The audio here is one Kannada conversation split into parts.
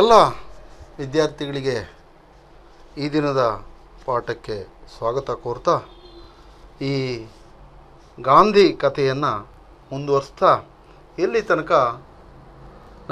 ಎಲ್ಲ ವಿದ್ಯಾರ್ಥಿಗಳಿಗೆ ಈ ದಿನದ ಪಾಠಕ್ಕೆ ಸ್ವಾಗತ ಕೋರ್ತಾ, ಈ ಗಾಂಧಿ ಕಥೆಯನ್ನು ಮುಂದುವರಿಸ್ತಾ, ಎಲ್ಲಿ ತನಕ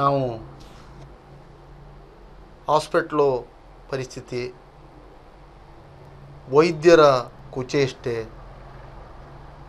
ನಾವು ಹಾಸ್ಪಿಟ್ಲು ಪರಿಸ್ಥಿತಿ, ವೈದ್ಯರ ಕುಚೇಷ್ಟೆ,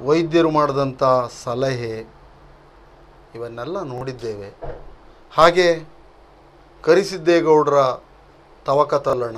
ವೈದ್ಯರು ಮಾಡಿದಂಥ ಸಲಹೆ, ಇವನ್ನೆಲ್ಲ ನೋಡಿದ್ದೇವೆ. ಹಾಗೆ ಕರಿಸಿದ್ದೇಗೌಡರ ತವಕ ತಲ್ಲಣ.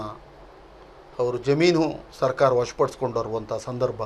ಅವರು ಜಮೀನು ಸರ್ಕಾರ ವಶಪಡಿಸ್ಕೊಂಡು ಬರುವಂಥ ಸಂದರ್ಭ.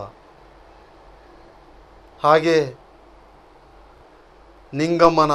ಹಾಗೆ ನಿಂಗಮ್ಮನ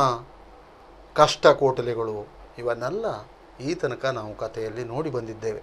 ಕಷ್ಟ ಕೋಟಲೆಗಳು ಇವನ್ನೆಲ್ಲ ಈ ತನಕ ನಾವು ಕಥೆಯಲ್ಲಿ ನೋಡಿ ಬಂದಿದ್ದೇವೆ.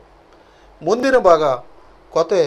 ಮುಂದಿನ ಭಾಗ ಕೊತೆ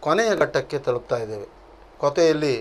ಕೊನೆಯ ಘಟ್ಟಕ್ಕೆ ತಲುಪ್ತಾ ಇದ್ದೇವೆ. ಕೊತೆಯಲ್ಲಿ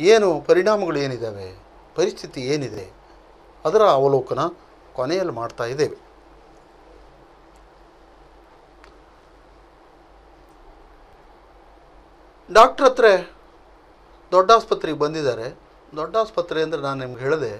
ಏನು ಪರಿಣಾಮಗಳು ಏನಿದ್ದಾವೆ, ಪರಿಸ್ಥಿತಿ ಏನಿದೆ, ಅದರ ಅವಲೋಕನ ಕೊನೆಯಲ್ಲಿ ಮಾಡ್ತಾ ಇದ್ದೇವೆ. ಡಾಕ್ಟ್ರ್ ಹತ್ರ ದೊಡ್ಡ ಆಸ್ಪತ್ರೆಗೆ ಬಂದಿದ್ದಾರೆ. ದೊಡ್ಡ ಆಸ್ಪತ್ರೆ ಅಂದರೆ ನಾನು ನಿಮ್ಗೆ ಹೇಳಿದೆ,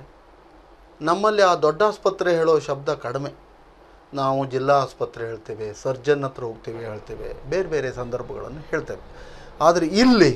ನಮ್ಮಲ್ಲಿ ಆ ದೊಡ್ಡ ಆಸ್ಪತ್ರೆ ಹೇಳೋ ಶಬ್ದ ಕಡಿಮೆ. ನಾವು ಜಿಲ್ಲಾ ಆಸ್ಪತ್ರೆ ಹೇಳ್ತೇವೆ, ಸರ್ಜನ್ ಹತ್ರ ಹೋಗ್ತೇವೆ ಹೇಳ್ತೇವೆ, ಬೇರೆ ಬೇರೆ ಸಂದರ್ಭಗಳನ್ನು ಹೇಳ್ತೇವೆ. ಆದರೆ ಇಲ್ಲಿ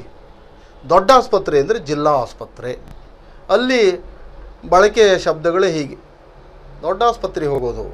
ದೊಡ್ಡ ಆಸ್ಪತ್ರೆ ಅಂದರೆ ಜಿಲ್ಲಾ ಆಸ್ಪತ್ರೆ. ಅಲ್ಲಿ ಬಳಕೆಯ ಶಬ್ದಗಳೇ ಹೀಗೆ. ದೊಡ್ಡ ಆಸ್ಪತ್ರೆಗೆ ಹೋಗೋದು.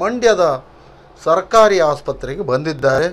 ಮಂಡ್ಯದ ಸರ್ಕಾರಿ ಆಸ್ಪತ್ರೆಗೆ ಬಂದಿದ್ದಾರೆ.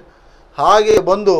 ಹಾಗೆ ಬಂದು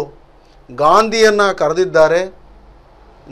ಗಾಂಧಿಯನ್ನು ಕರೆದಿದ್ದಾರೆ.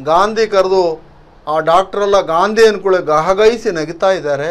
ಗಾಂಧಿ ಕರೆದು ಆ ಡಾಕ್ಟ್ರೆಲ್ಲ ಗಾಂಧಿ ಅನ್ಕೊಳ್ಳಿ ಗಹಗೈಸಿ ನಗಿತಾ ಇದ್ದಾರೆ.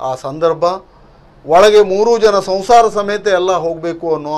ಆ ಸಂದರ್ಭ ಒಳಗೆ ಮೂರು ಜನ ಸಂಸಾರ ಸಮೇತ ಎಲ್ಲ ಹೋಗಬೇಕು ಅನ್ನೋ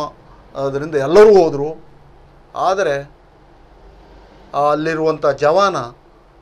ಅದರಿಂದ ಎಲ್ಲರೂ ಹೋದರು. ಆದರೆ ಅಲ್ಲಿರುವಂಥ ಜವಾನ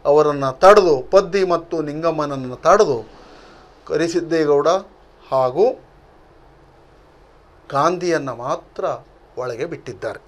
ಅವರನ್ನು ತಡೆದು ಪದ್ದಿ ಮತ್ತು ನಿಂಗಮ್ಮನನ್ನು ತಡೆದು ಕರಿಸಿದ್ದೇಗೌಡ ಹಾಗೂ ಗಾಂಧಿಯನ್ನು ಮಾತ್ರ ಒಳಗೆ ಬಿಟ್ಟಿದ್ದಾರೆ.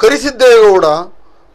ಕರಿಸಿದ್ದೇಗೌಡ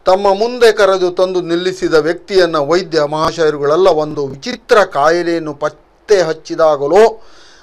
ತಮ್ಮ ಮುಂದೆ ಕರೆದು ತಂದು ನಿಲ್ಲಿಸಿದ ವ್ಯಕ್ತಿಯನ್ನು ವೈದ್ಯ, ಮಹಾಶಯರುಗಳೆಲ್ಲ ಒಂದು ವಿಚಿತ್ರ ಕಾಯಿಲೆಯನ್ನು ಪತ್ತೆ ಹಚ್ಚಿದಾಗಲೋ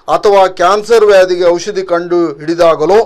ಅಥವಾ ಕ್ಯಾನ್ಸರ್ ವ್ಯಾಧಿಗೆ ಔಷಧಿ ಕಂಡು ಹಿಡಿದಾಗಲೋ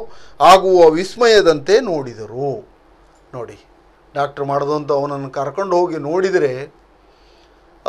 ಆಗುವ ವಿಸ್ಮಯದಂತೆ ನೋಡಿದರು. ನೋಡಿ, ಡಾಕ್ಟ್ರ್ ಮಾಡಿದಂಥ ಅವನನ್ನು ಕರ್ಕೊಂಡು ಹೋಗಿ ನೋಡಿದರೆ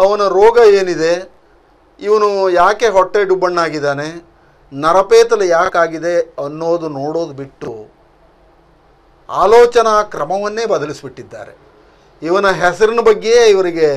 ಅವನ ರೋಗ ಏನಿದೆ, ಇವನು ಯಾಕೆ ಹೊಟ್ಟೆ ಡುಬ್ಬಣ್ಣಾಗಿದ್ದಾನೆ, ನರಪೇತಲ ಯಾಕಾಗಿದೆ ಅನ್ನೋದು ನೋಡೋದು ಬಿಟ್ಟು ಆಲೋಚನಾ ಕ್ರಮವನ್ನೇ ಬದಲಿಸಿಬಿಟ್ಟಿದ್ದಾರೆ. ಇವನ ಹೆಸರಿನ ಬಗ್ಗೆಯೇ ಇವರಿಗೆ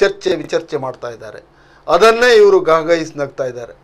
ಚರ್ಚೆ ವಿಚರ್ಚೆ ಮಾಡ್ತಾ ಇದ್ದಾರೆ. ಅದನ್ನೇ ಇವರು ಗಹಗಹಿಸಿ ನಗ್ತಾ ಇದ್ದಾರೆ.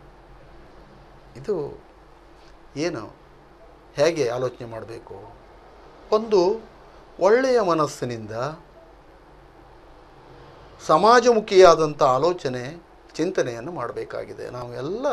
ಇದು ಏನು ಹೇಗೆ ಆಲೋಚನೆ ಮಾಡಬೇಕು? ಒಂದು ಒಳ್ಳೆಯ ಮನಸ್ಸಿನಿಂದ ಸಮಾಜಮುಖಿಯಾದಂಥ ಆಲೋಚನೆ, ಚಿಂತನೆಯನ್ನು ಮಾಡಬೇಕಾಗಿದೆ. ನಾವು ಎಲ್ಲ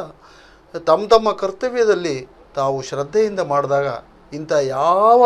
ತಮ್ಮ ತಮ್ಮ ಕರ್ತವ್ಯದಲ್ಲಿ ತಾವು ಶ್ರದ್ಧೆಯಿಂದ ಮಾಡಿದಾಗ ಇಂಥ ಯಾವ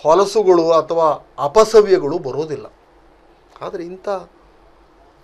ಹೊಲಸುಗಳು ಅಥವಾ ಅಪಸವ್ಯಗಳು ಬರೋದಿಲ್ಲ. ಆದರೆ ಇಂಥ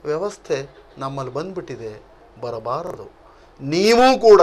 ವ್ಯವಸ್ಥೆ ನಮ್ಮಲ್ಲಿ ಬಂದ್ಬಿಟ್ಟಿದೆ, ಬರಬಾರದು. ನೀವು ಕೂಡ,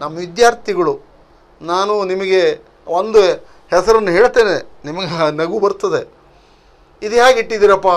ನಮ್ಮ ವಿದ್ಯಾರ್ಥಿಗಳು, ನಾನು ನಿಮಗೆ ಒಂದು ಹೆಸರನ್ನು ಹೇಳ್ತೇನೆ, ನಿಮಗೆ ನಗು ಬರ್ತದೆ. ಇದು ಹೇಗೆ ಇಟ್ಟಿದ್ದೀರಪ್ಪ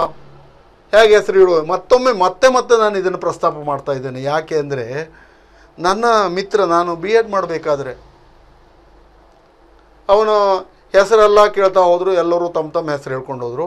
ಹೇಗೆ ಹೆಸರು ಇಡುವ ಮತ್ತೊಮ್ಮೆ ಮತ್ತೆ ಮತ್ತೆ ನಾನು ಇದನ್ನು ಪ್ರಸ್ತಾಪ ಮಾಡ್ತಾ ಇದ್ದೇನೆ. ಯಾಕೆ ಅಂದರೆ ನನ್ನ ಮಿತ್ರ ನಾನು ಬಿ ಎಡ್ ಮಾಡಬೇಕಾದ್ರೆ ಅವನು ಹೆಸರೆಲ್ಲ ಕೇಳ್ತಾ ಹೋದರು, ಎಲ್ಲರೂ ತಮ್ಮ ತಮ್ಮ ಹೆಸರು ಹೇಳ್ಕೊಂಡು ಹೋದರು.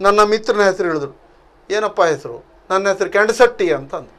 ನನ್ನ ಮಿತ್ರನ ಹೆಸರು ಹೇಳಿದ್ರು. ಏನಪ್ಪ ಹೆಸರು? ನನ್ನ ಹೆಸರು ಕೆಂಡಸಟ್ಟಿ ಅಂತಂದು.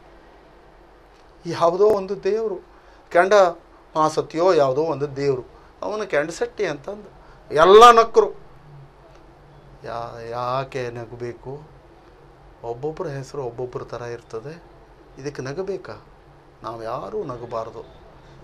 ಯಾವುದೋ ಒಂದು ದೇವರು. ಕೆಂಡ ಮಾಸತಿಯೋ ಯಾವುದೋ ಒಂದು ದೇವರು. ಅವನು ಕೆಂಡಸಟ್ಟಿ ಅಂತಂದು. ಎಲ್ಲ ನಕ್ಕರು ಯಾ, ಯಾಕೆ ನಗಬೇಕು? ಒಬ್ಬೊಬ್ಬರ ಹೆಸರು ಒಬ್ಬೊಬ್ಬರ ಥರ ಇರ್ತದೆ. ಇದಕ್ಕೆ ನಗಬೇಕಾ? ನಾವು ಯಾರೂ ನಗಬಾರ್ದು.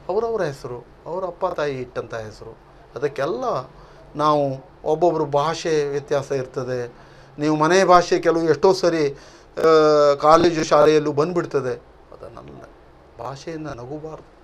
ಅವರವರ ಹೆಸರು, ಅವರ ಅಪ್ಪ ತಾಯಿ ಇಟ್ಟಂಥ ಹೆಸರು. ಅದಕ್ಕೆಲ್ಲ ನಾವು ಒಬ್ಬೊಬ್ಬರು ಭಾಷೆ ವ್ಯತ್ಯಾಸ ಇರ್ತದೆ. ನೀವು ಮನೆ ಭಾಷೆ ಕೆಲವು ಎಷ್ಟೋ ಸರಿ ಕಾಲೇಜು ಶಾಲೆಯಲ್ಲೂ ಬಂದುಬಿಡ್ತದೆ. ಅದನ್ನೆಲ್ಲ ಭಾಷೆಯಿಂದ ನಗಬಾರ್ದು.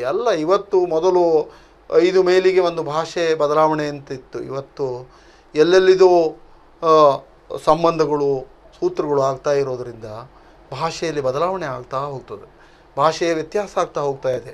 ಎಲ್ಲ ಇವತ್ತು ಮೊದಲು ಐದು ಮೇಲಿಗೆ ಒಂದು ಭಾಷೆ ಬದಲಾವಣೆ ಅಂತಿತ್ತು ಇವತ್ತು ಎಲ್ಲೆಲ್ಲಿದೋ ಸಂಬಂಧಗಳು ಸೂತ್ರಗಳು ಆಗ್ತಾ ಇರೋದರಿಂದ ಭಾಷೆಯಲ್ಲಿ ಬದಲಾವಣೆ ಆಗ್ತಾ ಹೋಗ್ತದೆ. ಭಾಷೆಯ ವ್ಯತ್ಯಾಸ ಆಗ್ತಾ ಹೋಗ್ತಾ ಇದೆ.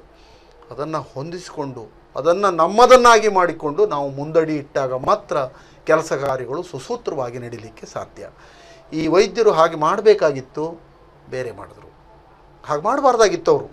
ಅದನ್ನು ಹೊಂದಿಸಿಕೊಂಡು, ಅದನ್ನು ನಮ್ಮದನ್ನಾಗಿ ಮಾಡಿಕೊಂಡು ನಾವು ಮುಂದಡಿ ಇಟ್ಟಾಗ ಮಾತ್ರ ಕೆಲಸ ಕಾರ್ಯಗಳು ಸುಸೂತ್ರವಾಗಿ ನಡೀಲಿಕ್ಕೆ ಸಾಧ್ಯ. ಈ ವೈದ್ಯರು ಹಾಗೆ ಮಾಡಬೇಕಾಗಿತ್ತು, ಬೇರೆ ಮಾಡಿದ್ರು. ಹಾಗೆ ಮಾಡಬಾರ್ದಾಗಿತ್ತು ಅವರು.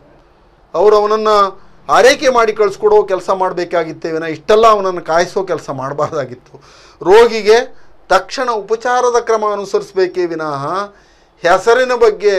ಅವರು ಅವನನ್ನು ಆರೈಕೆ ಮಾಡಿ ಕಳಿಸ್ಕೊಡೋ ಕೆಲಸ ಮಾಡಬೇಕಾಗಿತ್ತು ವಿನ ಇಷ್ಟೆಲ್ಲ ಅವನನ್ನು ಕಾಯಿಸೋ ಕೆಲಸ ಮಾಡಬಾರ್ದಾಗಿತ್ತು. ರೋಗಿಗೆ ತಕ್ಷಣ ಉಪಚಾರದ ಕ್ರಮ ಅನುಸರಿಸಬೇಕೇ ವಿನಃ ಹೆಸರಿನ ಬಗ್ಗೆ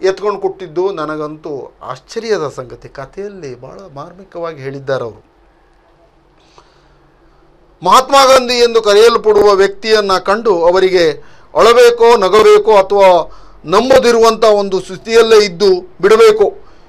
ಎತ್ಕೊಂಡು ಕೊಟ್ಟಿದ್ದು ನನಗಂತೂ ಆಶ್ಚರ್ಯದ ಸಂಗತಿ. ಕಥೆಯಲ್ಲಿ ಭಾಳ ಮಾರ್ಮಿಕವಾಗಿ ಹೇಳಿದ್ದಾರೆ ಅವರು. ಮಹಾತ್ಮ ಗಾಂಧಿ ಎಂದು ಕರೆಯಲ್ಪಡುವ ವ್ಯಕ್ತಿಯನ್ನು ಕಂಡು ಅವರಿಗೆ ಅಳಬೇಕೋ ನಗಬೇಕೋ ಅಥವಾ ನಂಬದಿರುವಂಥ ಒಂದು ಸ್ಥಿತಿಯಲ್ಲೇ ಇದ್ದು ಬಿಡಬೇಕು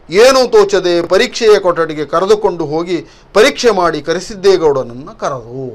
ಏನೂ ತೋಚದೆ ಪರೀಕ್ಷೆಯ ಕೊಠಡಿಗೆ ಕರೆದುಕೊಂಡು ಹೋಗಿ ಪರೀಕ್ಷೆ ಮಾಡಿ ಕರೆಸಿದ್ದೇಗೌಡನನ್ನು ಕರೆದು.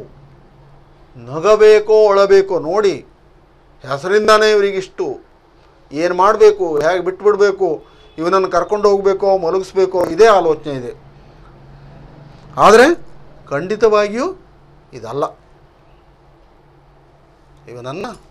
ನಗಬೇಕೋ ಅಳಬೇಕೋ ನೋಡಿ ಹೆಸರಿಂದಾನೇ ಇವರಿಗಿಷ್ಟು. ಏನು ಮಾಡಬೇಕು? ಹೇಗೆ ಬಿಟ್ಬಿಡಬೇಕು? ಇವನನ್ನು ಕರ್ಕೊಂಡು ಹೋಗಬೇಕೋ, ಮಲಗಿಸ್ಬೇಕೋ? ಇದೇ ಆಲೋಚನೆ ಇದೆ. ಆದರೆ ಖಂಡಿತವಾಗಿಯೂ ಇದಲ್ಲ. ಇವನನ್ನು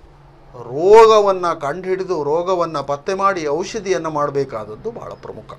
ರೋಗವನ್ನು ಕಂಡುಹಿಡಿದು, ರೋಗವನ್ನು ಪತ್ತೆ ಮಾಡಿ ಔಷಧಿಯನ್ನು ಮಾಡಬೇಕಾದದ್ದು ಭಾಳ ಪ್ರಮುಖ.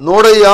ನೋಡಯ್ಯ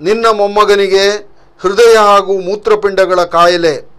ನಿನ್ನ ಮೊಮ್ಮಗನಿಗೆ ಹೃದಯ ಹಾಗೂ ಮೂತ್ರಪಿಂಡಗಳ ಕಾಯಿಲೆ.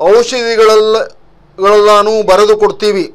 ಔಷಧಿಗಳಲ್ಲೆಲ್ಲಾನು ಬರೆದು ಕೊಡ್ತೀವಿ.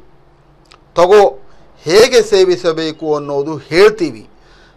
ತಗೋ, ಹೇಗೆ ಸೇವಿಸಬೇಕು ಅನ್ನೋದು ಹೇಳ್ತೀವಿ.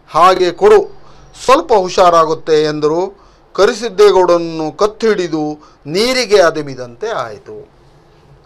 ಹಾಗೆ ಕೊಡು, ಸ್ವಲ್ಪ ಹುಷಾರಾಗುತ್ತೆ ಎಂದರು. ಕರಿಸಿದ್ದೇಗೌಡನ್ನು ಕತ್ತಿಡಿದು ನೀರಿಗೆ ಅದುಮಿದಂತೆ ಆಯಿತು.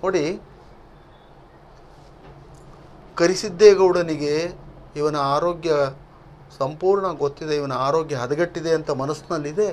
ನೋಡಿ, ಕರಿಸಿದ್ದೇಗೌಡನಿಗೆ ಇವನ ಆರೋಗ್ಯ ಸಂಪೂರ್ಣ ಗೊತ್ತಿದೆ, ಇವನ ಆರೋಗ್ಯ ಹದಗೆಟ್ಟಿದೆ ಅಂತ ಮನಸ್ಸಿನಲ್ಲಿದೆ.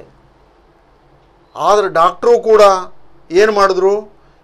ಆದರೆ ಡಾಕ್ಟ್ರು ಕೂಡ ಏನು ಮಾಡಿದ್ರು?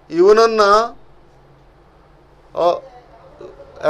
ಇವನನ್ನು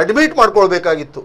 ಅಡ್ಮಿಟ್ ಮಾಡ್ಕೊಳ್ಬೇಕಾಗಿತ್ತು.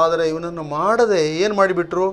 ಆದರೆ ಇವನನ್ನು ಮಾಡದೆ ಏನು ಮಾಡಿಬಿಟ್ರು?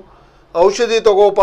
ಔಷಧಿ ತಗೋಪ,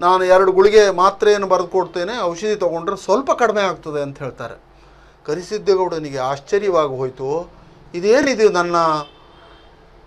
ನಾನು ಎರಡು ಗುಳಿಗೆ ಮಾತ್ರೆಯನ್ನು ಬರೆದು ಕೊಡ್ತೇನೆ, ಔಷಧಿ ತೊಗೊಂಡ್ರೆ ಸ್ವಲ್ಪ ಕಡಿಮೆ ಆಗ್ತದೆ ಅಂತ ಹೇಳ್ತಾರೆ. ಕರಿಸಿದ್ದೇಗೌಡನಿಗೆ ಆಶ್ಚರ್ಯವಾಗಿ ಹೋಯಿತು. ಇದೇನಿದು ನನ್ನ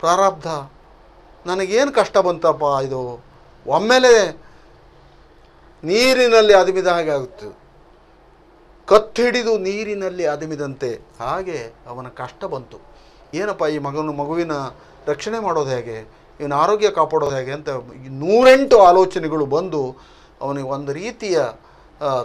ಪ್ರಾರಬ್ಧ. ನನಗೇನು ಕಷ್ಟ ಬಂತಪ್ಪ ಇದು? ಒಮ್ಮೆಲೆ ನೀರಿನಲ್ಲಿ ಅದುಮಿದ ಹಾಗೆ ಆಗುತ್ತೆ. ಕತ್ತಿಡಿದು ನೀರಿನಲ್ಲಿ ಅದುಮಿದಂತೆ ಹಾಗೆ ಅವನ ಕಷ್ಟ ಬಂತು. ಏನಪ್ಪ ಈ ಮಗನ ಮಗುವಿನ ರಕ್ಷಣೆ ಮಾಡೋದು ಹೇಗೆ? ಇವನ ಆರೋಗ್ಯ ಕಾಪಾಡೋದು ಹೇಗೆ ಅಂತ ನೂರೆಂಟು ಆಲೋಚನೆಗಳು ಬಂದು ಅವನಿಗೆ ಒಂದು ರೀತಿಯ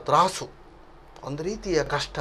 ತ್ರಾಸು, ಒಂದು ರೀತಿಯ ಕಷ್ಟ,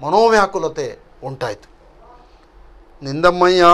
ಮನೋವ್ಯಾಕುಲತೆ ಉಂಟಾಯಿತು. ನಿಂದಮ್ಮಯ್ಯ,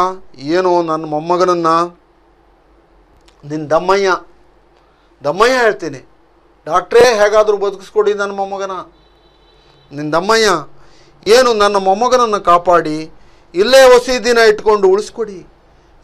ಏನೋ ನನ್ನ ಮೊಮ್ಮಗನನ್ನು ನಿನ್ನ ದಮ್ಮಯ್ಯ. ದಮ್ಮಯ್ಯ ಹೇಳ್ತೀನಿ. ಡಾಕ್ಟ್ರೇ ಹೇಗಾದರೂ ಬದುಕಿಸ್ಕೊಡಿ ನನ್ನ ಮೊಮ್ಮಗನ. ನಿನ್ನ ದಮ್ಮಯ್ಯ, ಏನು ನನ್ನ ಮೊಮ್ಮಗನನ್ನು ಕಾಪಾಡಿ, ಇಲ್ಲೇ ಹೊಸ ದಿನ ಇಟ್ಕೊಂಡು ಉಳಿಸ್ಕೊಡಿ.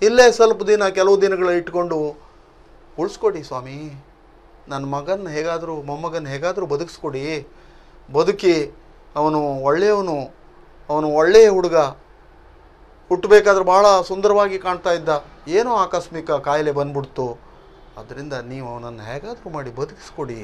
ಇಲ್ಲೇ ಸ್ವಲ್ಪ ದಿನ, ಕೆಲವು ದಿನಗಳು ಇಟ್ಕೊಂಡು ಉಳಿಸ್ಕೊಡಿ ಸ್ವಾಮಿ. ನನ್ನ ಮಗನ ಹೇಗಾದರೂ, ಮೊಮ್ಮಗನ ಹೇಗಾದರೂ ಬದುಕಿಸ್ಕೊಡಿ. ಬದುಕಿ ಅವನು ಒಳ್ಳೆಯವನು, ಅವನು ಒಳ್ಳೆಯ ಹುಡುಗ. ಹುಟ್ಟಬೇಕಾದ್ರೆ ಭಾಳ ಸುಂದರವಾಗಿ ಕಾಣ್ತಾ ಇದ್ದ. ಏನೋ ಆಕಸ್ಮಿಕ ಕಾಯಿಲೆ ಬಂದ್ಬಿಡ್ತು. ಅದರಿಂದ ನೀವು ಅವನನ್ನು ಹೇಗಾದರೂ ಮಾಡಿ ಬದುಕಿಸ್ಕೊಡಿ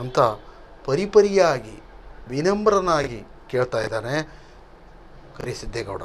ಅಂತ ಪರಿಪರಿಯಾಗಿ, ವಿನಮ್ರನಾಗಿ ಕೇಳ್ತಾ ಇದ್ದಾನೆ ಕರಿಸಿದ್ದೇಗೌಡ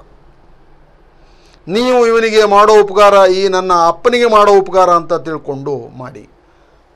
ನೀವು ಇವನಿಗೆ ಮಾಡೋ ಉಪಕಾರ, ಈ ನನ್ನ ಅಪ್ಪನಿಗೆ ಮಾಡೋ ಉಪಕಾರ ಅಂತ ತಿಳ್ಕೊಂಡು ಮಾಡಿ.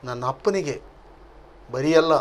ನನ್ನ ಅಪ್ಪನಿಗೆ ಬರೀಯಲ್ಲ.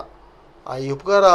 ಆ ಈ ಉಪಕಾರ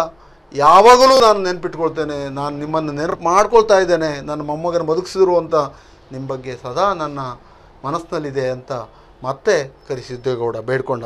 ಯಾವಾಗಲೂ ನಾನು ನೆನಪಿಟ್ಕೊಳ್ತೇನೆ, ನಾನು ನಿಮ್ಮನ್ನು ನೆನಪು ಮಾಡ್ಕೊಳ್ತಾ ಇದ್ದೇನೆ, ನನ್ನ ಮೊಮ್ಮಗನ ಬದುಕಿಸಿದ್ರು ಅಂತ ನಿಮ್ಮ ಬಗ್ಗೆ ಸದಾ ನನ್ನ ಮನಸ್ಸಿನಲ್ಲಿದೆ ಅಂತ ಮತ್ತೆ ಕರಿಸಿದ್ದೇಗೌಡ, ಬೇಡ್ಕೊಂಡ.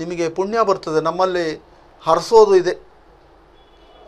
ನಿಮಗೆ ಪುಣ್ಯ ಬರ್ತದೆ, ನಮ್ಮಲ್ಲಿ ಹರಿಸೋದು ಇದೆ.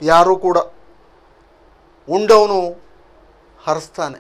ಯಾರೂ ಕೂಡ ಉಂಡವನು ಹರಿಸ್ತಾನೆ,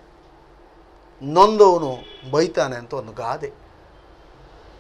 ನೊಂದವನು ಬೈತಾನೆ ಅಂತ ಒಂದು ಗಾದೆ.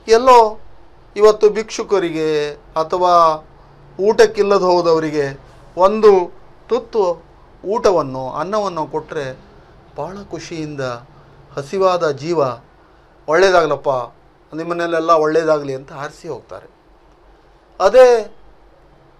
ಎಲ್ಲೋ ಇವತ್ತು ಭಿಕ್ಷುಕರಿಗೆ ಅಥವಾ ಊಟಕ್ಕಿಲ್ಲದ ಹೋದವರಿಗೆ ಒಂದು ತುತ್ತು ಊಟವನ್ನು, ಅನ್ನವನ್ನು ಕೊಟ್ಟರೆ ಭಾಳ ಖುಷಿಯಿಂದ ಹಸಿವಾದ ಜೀವ ಒಳ್ಳೇದಾಗಲಪ್ಪ ನಿಮ್ಮನೆಲ್ಲೆಲ್ಲ ಒಳ್ಳೆಯದಾಗಲಿ ಅಂತ ಹಾರಿಸಿ ಹೋಗ್ತಾರೆ. ಅದೇ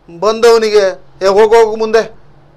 ಬಂದವನಿಗೆ, ಏ ಹೋಗೋಗು ಮುಂದೆ,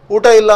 ಊಟ ಇಲ್ಲ,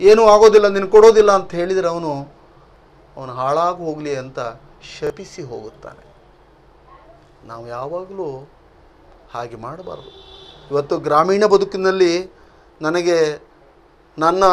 ಏನೂ ಆಗೋದಿಲ್ಲ ನಿನಗೆ ಕೊಡೋದಿಲ್ಲ ಅಂತ ಹೇಳಿದರೆ ಅವನು ಅವನು ಹಾಳಾಗಿ ಹೋಗಲಿ ಅಂತ ಶಪಿಸಿ ಹೋಗುತ್ತಾನೆ. ನಾವು ಯಾವಾಗಲೂ ಹಾಗೆ ಮಾಡಬಾರ್ದು. ಇವತ್ತು ಗ್ರಾಮೀಣ ಬದುಕಿನಲ್ಲಿ ನನಗೆ ನನ್ನ,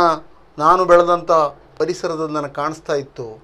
ನಾನು ಬೆಳೆದಂಥ ಪರಿಸರದಲ್ಲಿ ನನಗೆ ಕಾಣಿಸ್ತಾ ಇತ್ತು.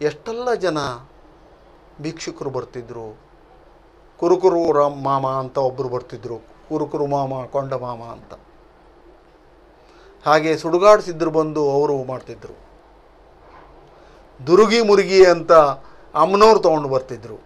ಎಷ್ಟೆಲ್ಲ ಜನ ಭಿಕ್ಷುಕರು ಬರ್ತಿದ್ದರು ಕುರುಕುರು ರಾಮ್ ಮಾಮ ಅಂತ ಒಬ್ಬರು ಬರ್ತಿದ್ದರು ಕುರುಕುರು ಮಾಮ, ಕೊಂಡ ಮಾಮ ಅಂತ. ಹಾಗೆ ಸುಡುಗಾಡಿಸಿದ್ರು ಬಂದು ಅವರು ಮಾಡ್ತಿದ್ರು. ದುರುಗಿ ಮುರುಗಿ ಅಂತ ಅಮ್ಮನವ್ರು ತಗೊಂಡು ಬರ್ತಿದ್ರು.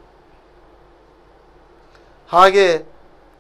ಹಾಗೆ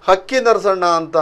ಹಕ್ಕಿ ನರಸಣ್ಣ ಅಂತ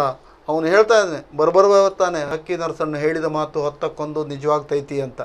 ಅವನು ಹೇಳ್ತಾ ಇದ್ದಾನೆ ಬರ್ಬರ್ತಾನೆ ಹಕ್ಕಿ ನರಸಣ್ಣ ಹೇಳಿದ ಮಾತು ಹತ್ತಕ್ಕೊಂದು ನಿಜವಾಗ್ತೈತಿ ಅಂತ.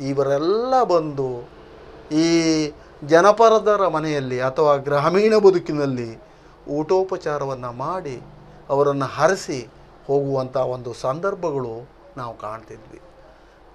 ಇವರೆಲ್ಲ ಬಂದು ಈ ಜನಪರದರ ಮನೆಯಲ್ಲಿ ಅಥವಾ ಗ್ರಾಮೀಣ ಬದುಕಿನಲ್ಲಿ ಊಟೋಪಚಾರವನ್ನು ಮಾಡಿ ಅವರನ್ನು ಹರಿಸಿ ಹೋಗುವಂಥ ಒಂದು ಸಂದರ್ಭಗಳು ನಾವು ಕಾಣ್ತಿದ್ವಿ.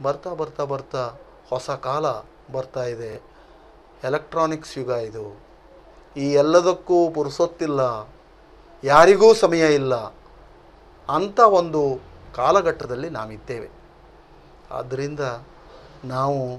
ಬರ್ತಾ ಬರ್ತಾ ಬರ್ತಾ ಹೊಸ ಕಾಲ ಬರ್ತಾ ಇದೆ. ಎಲೆಕ್ಟ್ರಾನಿಕ್ಸ್ ಯುಗ ಇದು. ಈ ಎಲ್ಲದಕ್ಕೂ ಪುರುಸೊತ್ತಿಲ್ಲ. ಯಾರಿಗೂ ಸಮಯ ಇಲ್ಲ ಅಂಥ ಒಂದು ಕಾಲಘಟ್ಟದಲ್ಲಿ ನಾವಿದ್ದೇವೆ. ಆದ್ದರಿಂದ ನಾವು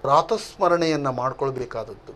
ಪ್ರಾತಸ್ಮರಣೆಯನ್ನು ಮಾಡಿಕೊಳ್ಬೇಕಾದದ್ದು.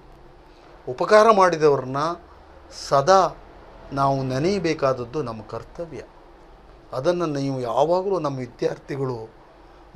ಉಪಕಾರ ಮಾಡಿದವ್ರನ್ನ ಸದಾ ನಾವು ನೆನೆಯಬೇಕಾದದ್ದು ನಮ್ಮ ಕರ್ತವ್ಯ. ಅದನ್ನು ನೀವು ಯಾವಾಗಲೂ ನಮ್ಮ ವಿದ್ಯಾರ್ಥಿಗಳು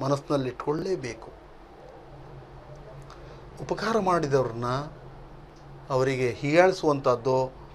ಮನಸ್ಸಿನಲ್ಲಿಟ್ಕೊಳ್ಳೇಬೇಕು. ಉಪಕಾರ ಮಾಡಿದವ್ರನ್ನ ಅವರಿಗೆ ಹೀಯಾಳಿಸುವಂಥದ್ದು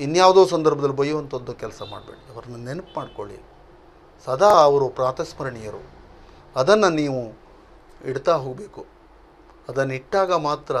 ಇನ್ಯಾವುದೋ ಸಂದರ್ಭದಲ್ಲಿ ಬೈಯುವಂಥದ್ದು ಕೆಲಸ ಮಾಡಬೇಡಿ. ಅವ್ರನ್ನ ನೆನಪು ಮಾಡಿಕೊಳ್ಳಿ ಸದಾ ಅವರು ಪ್ರಾತಸ್ಮರಣೀಯರು. ಅದನ್ನು ನೀವು ಇಡ್ತಾ ಹೋಗಬೇಕು. ಅದನ್ನು ಇಟ್ಟಾಗ ಮಾತ್ರ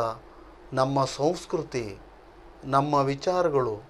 ನಮ್ಮ ಸಂಸ್ಕೃತಿ, ನಮ್ಮ ವಿಚಾರಗಳು,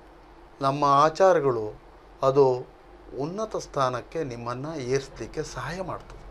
ನಮ್ಮ ಆಚಾರಗಳು ಅದು ಉನ್ನತ ಸ್ಥಾನಕ್ಕೆ ನಿಮ್ಮನ್ನು ಏರಿಸಲಿಕ್ಕೆ ಸಹಾಯ ಮಾಡ್ತದೆ.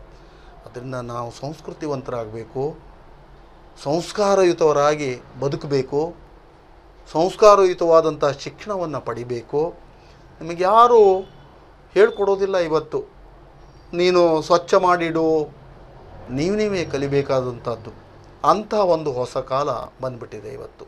ಅದರಿಂದ ನಾವು ಸಂಸ್ಕೃತಿವಂತರಾಗಬೇಕು, ಸಂಸ್ಕಾರಯುತವರಾಗಿ ಬದುಕಬೇಕು. ಸಂಸ್ಕಾರಯುತವಾದಂಥ ಶಿಕ್ಷಣವನ್ನು ಪಡಿಬೇಕು. ನಿಮಗೆ ಯಾರು ಹೇಳ್ಕೊಡೋದಿಲ್ಲ ಇವತ್ತು. ನೀನು ಸ್ವಚ್ಛ ಮಾಡಿಡು, ನೀವು ನೀವೇ ಕಲಿಬೇಕಾದಂಥದ್ದು ಅಂಥ ಒಂದು ಹೊಸ ಕಾಲ ಬಂದ್ಬಿಟ್ಟಿದೆ ಇವತ್ತು.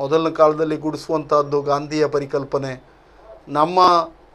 ಮೊದಲನ ಕಾಲದಲ್ಲಿ ಗುಡಿಸುವಂಥದ್ದು ಗಾಂಧಿಯ ಪರಿಕಲ್ಪನೆ, ನಮ್ಮ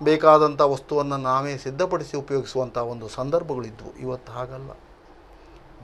ಬೇಕಾದಂಥ ವಸ್ತುವನ್ನು ನಾವೇ ಸಿದ್ಧಪಡಿಸಿ ಉಪಯೋಗಿಸುವಂಥ ಒಂದು ಸಂದರ್ಭಗಳಿದ್ವು. ಇವತ್ತು ಹಾಗಲ್ಲ.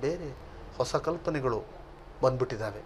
ಬೇರೆ ಹೊಸ ಕಲ್ಪನೆಗಳು ಬಂದ್ಬಿಟ್ಟಿದ್ದಾವೆ.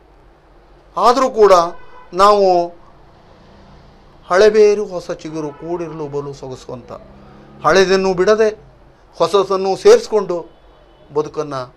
ಆದರೂ ಕೂಡ ನಾವು ಹಳೆಬೇರು ಹೊಸ ಚಿಗುರು ಕೂಡಿರಲು ಬಲು ಸೊಗಸುವಂತ. ಹಳೆದನ್ನು ಬಿಡದೆ ಹೊಸದನ್ನು ಸೇರಿಸ್ಕೊಂಡು ಬದುಕನ್ನು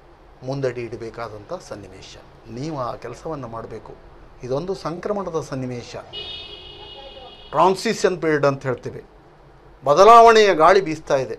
ಮುಂದಡಿ ಇಡಬೇಕಾದಂಥ ಸನ್ನಿವೇಶ. ನೀವು ಆ ಕೆಲಸವನ್ನು ಮಾಡಬೇಕು. ಇದೊಂದು ಸಂಕ್ರಮಣದ ಸನ್ನಿವೇಶ. ಟ್ರಾನ್ಸಿಷನ್ ಪೀರಿಯಡ್ ಅಂತ ಹೇಳ್ತೀವಿ. ಬದಲಾವಣೆಯ ಗಾಳಿ ಬೀಸ್ತಾ ಇದೆ.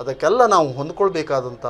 ಅದಕ್ಕೆಲ್ಲ ನಾವು ಹೊಂದ್ಕೊಳ್ಬೇಕಾದಂಥ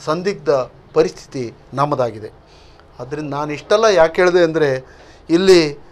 ಸಂದಿಗ್ಧ ಪರಿಸ್ಥಿತಿ ನಮ್ಮದಾಗಿದೆ. ಅದರಿಂದ ನಾನು ಇಷ್ಟೆಲ್ಲ ಯಾಕೆ ಹೇಳಿದೆ ಅಂದರೆ ಇಲ್ಲಿ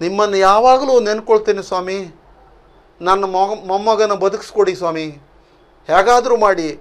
ನಿಮ್ಮನ್ನು ಯಾವಾಗಲೂ ನೆನ್ಕೊಳ್ತೇನೆ ಸ್ವಾಮಿ. ನನ್ನ ಮೊಗ, ಮೊಮ್ಮಗನ ಬದುಕಿಸ್ಕೊಡಿ ಸ್ವಾಮಿ. ಹೇಗಾದರೂ ಮಾಡಿ.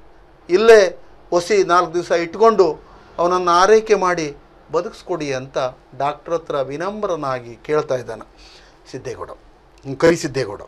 ಇಲ್ಲೇ ಒಸಿ ನಾಲ್ಕು ದಿವಸ ಇಟ್ಕೊಂಡು ಅವನನ್ನು ಆರೈಕೆ ಮಾಡಿ ಬದುಕಿಸ್ಕೊಡಿ ಅಂತ ಡಾಕ್ಟ್ರ್ ಹತ್ರ ವಿನಮ್ರನಾಗಿ ಕೇಳ್ತಾ ಇದ್ದಾನೆ. ಸಿದ್ದೇಗೌಡ. ಕೈ ಸಿದ್ದೇಗೌಡ.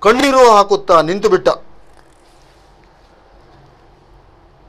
ಕಣ್ಣೀರು ಹಾಕುತ್ತಾ ನಿಂತು ಬಿಟ್ಟ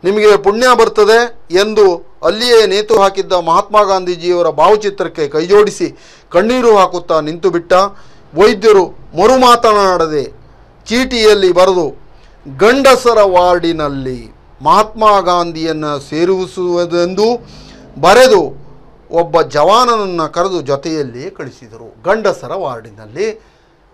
ನಿಮಗೆ ಪುಣ್ಯ ಬರ್ತದೆ ಎಂದು ಅಲ್ಲಿಯೇ ನೇತು ಹಾಕಿದ್ದ ಮಹಾತ್ಮ ಗಾಂಧೀಜಿಯವರ ಭಾವಚಿತ್ರಕ್ಕೆ ಕೈಜೋಡಿಸಿ ಕಣ್ಣೀರು ಹಾಕುತ್ತಾ ನಿಂತು ಬಿಟ್ಟ ವೈದ್ಯರು ಮರು ಮಾತನಾಡದೆ ಚೀಟಿಯಲ್ಲಿ ಬರೆದು, ಗಂಡಸರ ವಾರ್ಡಿನಲ್ಲಿ ಮಹಾತ್ಮ ಗಾಂಧಿಯನ್ನು ಸೇರಿಸುವುದೆಂದು ಬರೆದು ಒಬ್ಬ ಜವಾನನನ್ನು ಕರೆದು ಜೊತೆಯಲ್ಲಿಯೇ ಕಳಿಸಿದರು. ಗಂಡಸರ ವಾರ್ಡಿನಲ್ಲಿ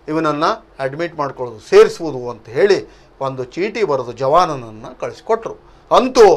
ಇವನನ್ನು ಅಡ್ಮಿಟ್ ಮಾಡಿಕೊಳ್ಳೋದು, ಸೇರಿಸುವುದು ಅಂತ ಹೇಳಿ ಒಂದು ಚೀಟಿ ಬರೆದು ಜವಾನನನ್ನು ಕಳಿಸಿಕೊಟ್ರು. ಅಂತೂ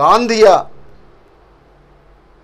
ಗಾಂಧಿಯ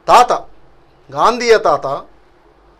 ತಾತ ಗಾಂಧಿಯ ತಾತ,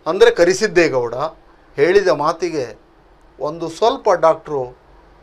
ಅಂದರೆ ಕರಿಸಿದ್ದೇಗೌಡ ಹೇಳಿದ ಮಾತಿಗೆ ಒಂದು ಸ್ವಲ್ಪ ಡಾಕ್ಟ್ರು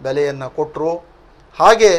ಬೆಲೆಯನ್ನು ಕೊಟ್ಟರು ಹಾಗೆ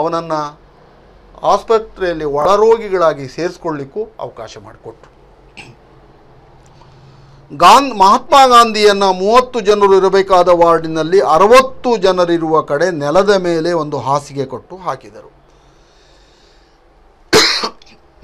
ಅವನನ್ನು ಆಸ್ಪತ್ರೆಯಲ್ಲಿ ಒಳರೋಗಿಗಳಾಗಿ ಸೇರಿಸ್ಕೊಳ್ಳಿಕ್ಕೂ ಅವಕಾಶ ಮಾಡಿಕೊಟ್ರು. ಗಾನ್ ಮಹಾತ್ಮ ಗಾಂಧಿಯನ್ನು ಮೂವತ್ತು ಜನರು ಇರಬೇಕಾದ ವಾರ್ಡಿನಲ್ಲಿ ಅರವತ್ತು ಜನರಿರುವ ಕಡೆ ನೆಲದ ಮೇಲೆ ಒಂದು ಹಾಸಿಗೆ ಕೊಟ್ಟು ಹಾಕಿದರು.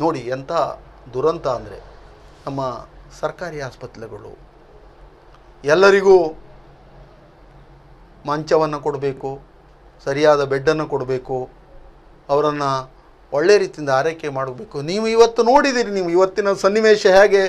ನೋಡಿ, ಎಂಥ ದುರಂತ ಅಂದರೆ ನಮ್ಮ ಸರ್ಕಾರಿ ಆಸ್ಪತ್ರೆಗಳು. ಎಲ್ಲರಿಗೂ ಮಂಚವನ್ನು ಕೊಡಬೇಕು, ಸರಿಯಾದ ಬೆಡ್ಡನ್ನು ಕೊಡಬೇಕು, ಅವರನ್ನು ಒಳ್ಳೆ ರೀತಿಯಿಂದ ಆರೈಕೆ ಮಾಡಬೇಕು. ನೀವು ಇವತ್ತು ನೋಡಿದ್ದೀರಿ ನೀವು ಇವತ್ತಿನ ಸನ್ನಿವೇಶ ಹೇಗೆ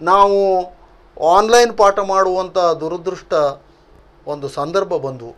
ನಾವು ಆನ್ಲೈನ್ ಪಾಠ ಮಾಡುವಂಥ ದುರದೃಷ್ಟ ಒಂದು ಸಂದರ್ಭ ಬಂದವು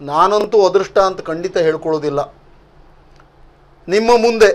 ನಾನಂತೂ ಅದೃಷ್ಟ ಅಂತ ಖಂಡಿತ ಹೇಳ್ಕೊಳ್ಳೋದಿಲ್ಲ. ನಿಮ್ಮ ಮುಂದೆ,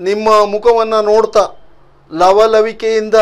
ನಿಮ್ಮ ಮುಖವನ್ನು ನೋಡ್ತಾ, ಲವಲವಿಕೆಯಿಂದ,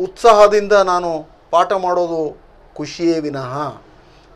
ಉತ್ಸಾಹದಿಂದ ನಾನು ಪಾಠ ಮಾಡೋದು ಖುಷಿಯೇ ವಿನಃ.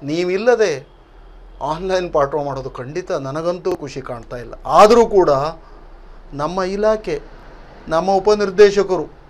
ನೀವಿಲ್ಲದೆ ಆನ್ಲೈನ್ ಪಾಠ ಮಾಡೋದು ಖಂಡಿತ ನನಗಂತೂ ಖುಷಿ ಕಾಣ್ತಾ ಇಲ್ಲ. ಆದರೂ ಕೂಡ ನಮ್ಮ ಇಲಾಖೆ, ನಮ್ಮ ಉಪನಿರ್ದೇಶಕರು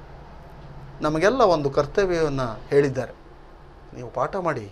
ನಮಗೆಲ್ಲ ಒಂದು ಕರ್ತವ್ಯವನ್ನು ಹೇಳಿದ್ದಾರೆ. ನೀವು ಪಾಠ ಮಾಡಿ.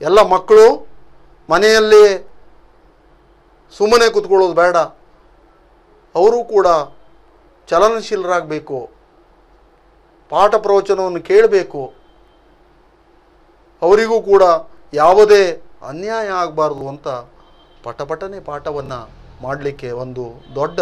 ಎಲ್ಲ ಮಕ್ಕಳು ಮನೆಯಲ್ಲಿ ಸುಮ್ಮನೆ ಕೂತ್ಕೊಳ್ಳೋದು ಬೇಡ. ಅವರು ಕೂಡ ಚಲನಶೀಲರಾಗಬೇಕು. ಪಾಠ ಪ್ರವಚನವನ್ನು ಕೇಳಬೇಕು. ಅವರಿಗೂ ಕೂಡ ಯಾವುದೇ ಅನ್ಯಾಯ ಆಗಬಾರ್ದು ಅಂತ ಪಟಪಟನೆ ಪಾಠವನ್ನು ಮಾಡಲಿಕ್ಕೆ ಒಂದು ದೊಡ್ಡ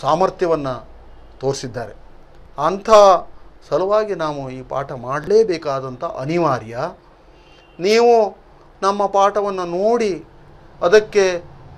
ಸಾಮರ್ಥ್ಯವನ್ನು ತೋರಿಸಿದ್ದಾರೆ. ಅಂಥ ಸಲುವಾಗಿ ನಾವು ಈ ಪಾಠ ಮಾಡಲೇಬೇಕಾದಂಥ ಅನಿವಾರ್ಯ. ನೀವು ನಮ್ಮ ಪಾಠವನ್ನು ನೋಡಿ ಅದಕ್ಕೆ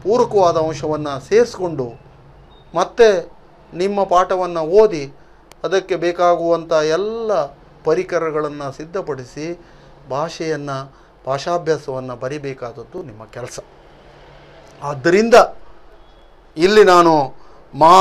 ಪೂರಕವಾದ ಅಂಶವನ್ನು ಸೇರಿಸ್ಕೊಂಡು ಮತ್ತೆ ನಿಮ್ಮ ಪಾಠವನ್ನು ಓದಿ ಅದಕ್ಕೆ ಬೇಕಾಗುವಂಥ ಎಲ್ಲ ಪರಿಕರಗಳನ್ನು ಸಿದ್ಧಪಡಿಸಿ ಭಾಷೆಯನ್ನು, ಭಾಷಾಭ್ಯಾಸವನ್ನು ಬರಿಬೇಕಾದದ್ದು ನಿಮ್ಮ ಕೆಲಸ. ಆದ್ದರಿಂದ ಇಲ್ಲಿ ನಾನು ಮಾ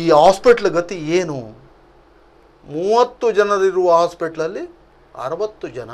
ಈ ಹಾಸ್ಪಿಟ್ಲ್ ಗತಿ ಏನು? ಮೂವತ್ತು ಜನರಿರುವ ಹಾಸ್ಪಿಟ್ಲಲ್ಲಿ ಅರವತ್ತು ಜನ.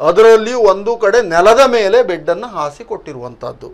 ಅದರಲ್ಲಿ ಒಂದು ಕಡೆ ನೆಲದ ಮೇಲೆ ಬೆಡ್ಡನ್ನು ಹಾಸಿ ಕೊಟ್ಟಿರುವಂಥದ್ದು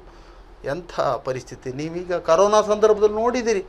ಎಂಥ ಪರಿಸ್ಥಿತಿ? ನೀವೀಗ ಕರೋನಾ ಸಂದರ್ಭದಲ್ಲಿ ನೋಡಿದ್ದೀರಿ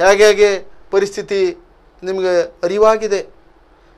ಹೇಗೆ ಹೇಗೆ ಪರಿಸ್ಥಿತಿ ನಿಮಗೆ ಅರಿವಾಗಿದೆ?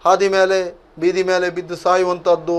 ಹಾದಿ ಮೇಲೆ, ಬೀದಿ ಮೇಲೆ ಬಿದ್ದು ಸಾಯುವಂಥದ್ದು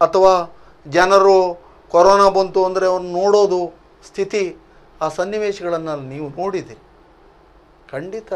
ಅಥವಾ ಜನರು ಕೊರೋನಾ ಬಂತು ಅಂದರೆ ಅವ್ರನ್ನ ನೋಡೋದು ಸ್ಥಿತಿ, ಆ ಸನ್ನಿವೇಶಗಳನ್ನು ನೀವು ನೋಡಿದ್ದೀರಿ ಖಂಡಿತ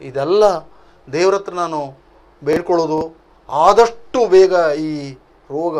ಇದೆಲ್ಲ ದೇವ್ರ ಹತ್ರ ನಾನು ಬೇಡ್ಕೊಳ್ಳೋದು ಆದಷ್ಟು ಬೇಗ ಈ ರೋಗ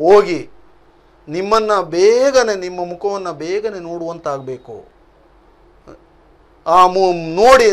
ಹೋಗಿ ನಿಮ್ಮನ್ನು ಬೇಗನೆ, ನಿಮ್ಮ ಮುಖವನ್ನು ಬೇಗನೆ ನೋಡುವಂತಾಗಬೇಕು. ಆ ಮು, ನೋಡಿ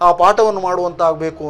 ಆ ಪಾಠವನ್ನು ಮಾಡುವಂತಾಗಬೇಕು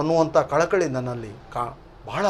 ಅನ್ನುವಂಥ ಕಳಕಳಿ ನನ್ನಲ್ಲಿ ಕಾ, ಬಹಳ.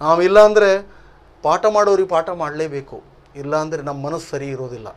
ನಾವಿಲ್ಲ ಅಂದರೆ ಪಾಠ ಮಾಡೋರಿಗೆ ಪಾಠ ಮಾಡಲೇಬೇಕು. ಇಲ್ಲಾಂದರೆ ನಮ್ಮ ಮನಸ್ಸು ಸರಿ ಇರೋದಿಲ್ಲ.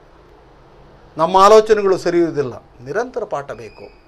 ನಮ್ಮ ಆಲೋಚನೆಗಳು ಸರಿ ಇರೋದಿಲ್ಲ. ನಿರಂತರ ಪಾಠ ಬೇಕು.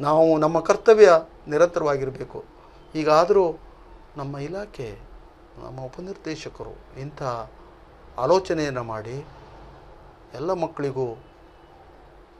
ನಾವು ನಮ್ಮ ಕರ್ತವ್ಯ ನಿರಂತರವಾಗಿರಬೇಕು. ಈಗಾದರೂ ನಮ್ಮ ಇಲಾಖೆ, ನಮ್ಮ ಉಪನಿರ್ದೇಶಕರು ಇಂಥ ಆಲೋಚನೆಯನ್ನು ಮಾಡಿ ಎಲ್ಲ ಮಕ್ಕಳಿಗೂ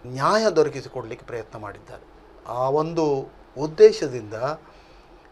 ನ್ಯಾಯ ದೊರಕಿಸಿಕೊಡಲಿಕ್ಕೆ ಪ್ರಯತ್ನ ಮಾಡಿದ್ದಾರೆ. ಆ ಒಂದು ಉದ್ದೇಶದಿಂದ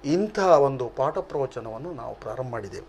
ಇಂಥ ಒಂದು ಪಾಠ ಪ್ರವಚನವನ್ನು ನಾವು ಪ್ರಾರಂಭ ಮಾಡಿದೆವು.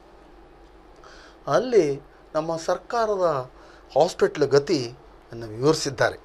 ಅಲ್ಲಿ ನಮ್ಮ ಸರ್ಕಾರದ ಹಾಸ್ಪಿಟ್ಲ್ ಗತಿ ಅನ್ನು ವಿವರಿಸಿದ್ದಾರೆ.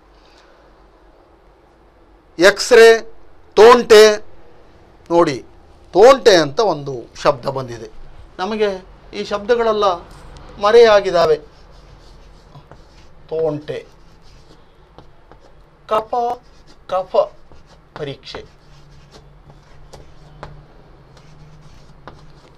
ಎಕ್ಸ್ರೇ, ತೋಂಟೆ ನೋಡಿ. ತೋಂಟೆ ಅಂತ ಒಂದು ಶಬ್ದ ಬಂದಿದೆ. ನಮಗೆ ಈ ಶಬ್ದಗಳೆಲ್ಲ ಮರೆಯಾಗಿದ್ದಾವೆ. ತೋಂಟೆ. ಕಫ ಕಫ ಪರೀಕ್ಷೆ.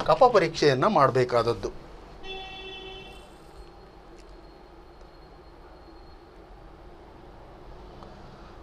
ಕಫ ಪರೀಕ್ಷೆಯನ್ನು ಮಾಡಬೇಕಾದದ್ದು.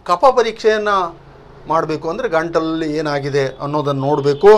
ಕಫ ಪರೀಕ್ಷೆಯನ್ನು ಮಾಡಬೇಕು ಅಂದರೆ ಗಂಟಲಲ್ಲಿ ಏನಾಗಿದೆ ಅನ್ನೋದನ್ನು ನೋಡಬೇಕು.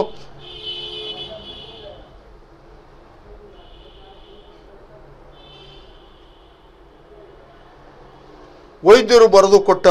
ವೈದ್ಯರು ಬರೆದುಕೊಟ್ಟ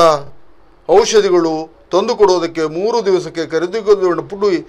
ಔಷಧಿಗಳು ತಂದು ಕೊಡೋದಕ್ಕೆ ಮೂರು ದಿವಸಕ್ಕೆ ಕರೆದುಕೊಂಡು ಪುಡಿ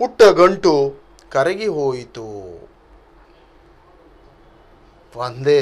ಪುಟ್ಟ ಗಂಟು ಕರಗಿ ಹೋಯಿತು. ಒಂದೇ,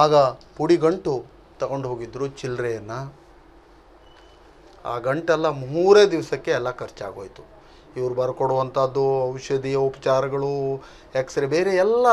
ಆಗ ಪುಡಿ ಗಂಟು ತಗೊಂಡು ಹೋಗಿದ್ರು ಚಿಲ್ಲರೆಯನ್ನು ಆ ಗಂಟೆಲ್ಲ ಮೂರೇ ದಿವಸಕ್ಕೆ ಎಲ್ಲ ಖರ್ಚಾಗೋಯಿತು. ಇವ್ರು ಬರ್ಕೊಡುವಂಥದ್ದು, ಔಷಧಿಯ ಉಪಚಾರಗಳು, ಎಕ್ಸ್ರೇ, ಬೇರೆ ಎಲ್ಲ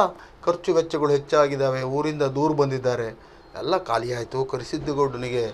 ಖರ್ಚು ವೆಚ್ಚಗಳು ಹೆಚ್ಚಾಗಿದ್ದಾವೆ. ಊರಿಂದ ದೂರ ಬಂದಿದ್ದಾರೆ. ಎಲ್ಲ ಖಾಲಿಯಾಯಿತು. ಕರಿಸಿದ್ದಗೌಡನಿಗೆ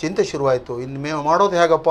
ಚಿಂತೆ ಶುರುವಾಯಿತು. ಇನ್ನು ಮೇ ಮಾಡೋದು ಹೇಗಪ್ಪ?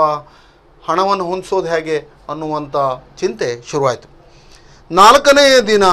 ಹಣವನ್ನು ಹೊಂದಿಸೋದು ಹೇಗೆ ಅನ್ನುವಂಥ ಚಿಂತೆ ಶುರುವಾಯಿತು. ನಾಲ್ಕನೆಯ ದಿನ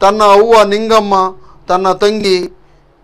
ತನ್ನ ಅವ್ವ ನಿಂಗಮ್ಮ, ತನ್ನ ತಂಗಿ,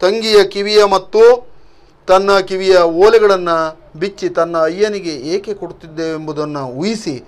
ತಂಗಿಯ ಕಿವಿಯ ಮತ್ತು ತನ್ನ ಕಿವಿಯ ಓಲೆಗಳನ್ನು ಬಿಚ್ಚಿ ತನ್ನ ಅಯ್ಯನಿಗೆ ಏಕೆ ಕೊಡುತ್ತಿದ್ದೇವೆಂಬುದನ್ನು ಊಹಿಸಿ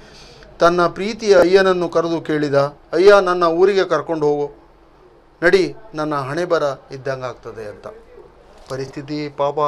ತನ್ನ ಪ್ರೀತಿಯ ಅಯ್ಯನನ್ನು ಕರೆದು ಕೇಳಿದ, ಅಯ್ಯ, ನನ್ನ ಊರಿಗೆ ಕರ್ಕೊಂಡು ಹೋಗು. ನಡಿ, ನನ್ನ ಹಣೆ ಬರ ಇದ್ದಂಗೆ ಆಗ್ತದೆ ಅಂತ. ಪರಿಸ್ಥಿತಿ ಪಾಪ.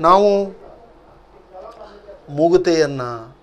ನಾವು ಮೂಗುತೆಯನ್ನು,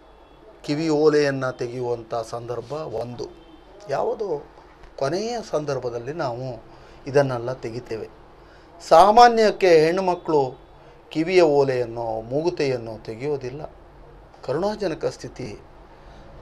ಕಿವಿ ಓಲೆಯನ್ನು ತೆಗೆಯುವಂಥ ಸಂದರ್ಭ ಒಂದು. ಯಾವುದೋ? ಕೊನೆಯ ಸಂದರ್ಭದಲ್ಲಿ ನಾವು ಇದನ್ನೆಲ್ಲ ತೆಗಿತೇವೆ. ಸಾಮಾನ್ಯಕ್ಕೆ ಹೆಣ್ಣುಮಕ್ಕಳು ಕಿವಿಯ ಓಲೆಯನ್ನು, ಮೂಗುತೆಯನ್ನು ತೆಗೆಯೋದಿಲ್ಲ. ಕರುಣಾಜನಕ ಸ್ಥಿತಿ,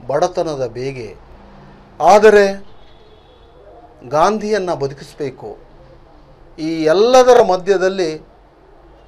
ಬಡತನದ ಬೇಗೆ. ಆದರೆ ಗಾಂಧಿಯನ್ನು ಬದುಕಿಸಬೇಕು. ಈ ಎಲ್ಲದರ ಮಧ್ಯದಲ್ಲಿ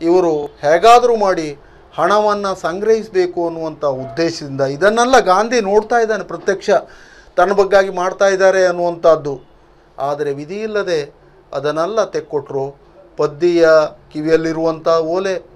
ಇವರು ಹೇಗಾದರೂ ಮಾಡಿ ಹಣವನ್ನು ಸಂಗ್ರಹಿಸಬೇಕು ಅನ್ನುವಂಥ ಉದ್ದೇಶದಿಂದ, ಇದನ್ನೆಲ್ಲ ಗಾಂಧಿ ನೋಡ್ತಾ ಇದ್ದಾನೆ ಪ್ರತ್ಯಕ್ಷ. ತನ್ನ ಬಗ್ಗಾಗಿ ಮಾಡ್ತಾ ಇದ್ದಾರೆ ಅನ್ನುವಂಥದ್ದು. ಆದರೆ ವಿಧಿ ಇಲ್ಲದೆ ಅದನ್ನೆಲ್ಲ ತೆಕ್ಕೊಟ್ರು. ಪದ್ದಿಯ ಕಿವಿಯಲ್ಲಿರುವಂಥ ಓಲೆ.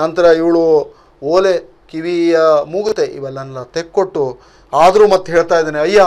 ನಂತರ ಇವಳು ಓಲೆ ಕಿವಿಯ ಮೂಗುತ್ತೆ ಇವೆಲ್ಲ ತೆಕ್ಕೊಟ್ಟು ಆದರೂ ಮತ್ತೆ ಹೇಳ್ತಾ ಇದ್ದಾನೆ, ಅಯ್ಯ,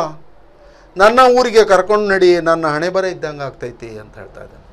ನನ್ನ ಊರಿಗೆ ಕರ್ಕೊಂಡು ನಡಿ, ನನ್ನ ಹಣೆ ಬರ ಇದ್ದಂಗೆ ಆಗ್ತೈತಿ ಅಂತ ಹೇಳ್ತಾ ಇದ್ದಾನೆ.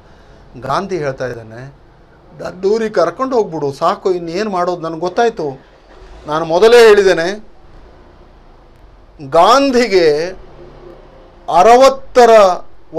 ಗಾಂಧಿ ಹೇಳ್ತಾ ಇದ್ದಾನೆ ನನ್ನ ಕರ್ಕೊಂಡು ಹೋಗ್ಬಿಡು, ಸಾಕು, ಇನ್ನೇನು ಮಾಡೋದು ನನಗೆ ಗೊತ್ತಾಯಿತು. ನಾನು ಮೊದಲೇ ಹೇಳಿದ್ದೇನೆ, ಗಾಂಧಿಗೆ ಅರವತ್ತರ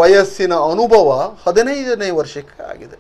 ವಯಸ್ಸಿನ ಅನುಭವ ಹದಿನೈದನೇ ವರ್ಷಕ್ಕೆ ಆಗಿದೆ.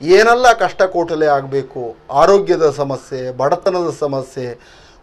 ಏನೆಲ್ಲ ಕಷ್ಟ ಕೋಟಲೆ ಆಗಬೇಕು? ಆರೋಗ್ಯದ ಸಮಸ್ಯೆ, ಬಡತನದ ಸಮಸ್ಯೆ,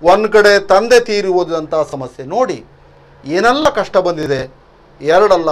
ಒಂದು ಕಡೆ ತಂದೆ ತೀರುವುದಂಥ ಸಮಸ್ಯೆ ನೋಡಿ, ಏನೆಲ್ಲ ಕಷ್ಟ ಬಂದಿದೆ? ಎರಡಲ್ಲ,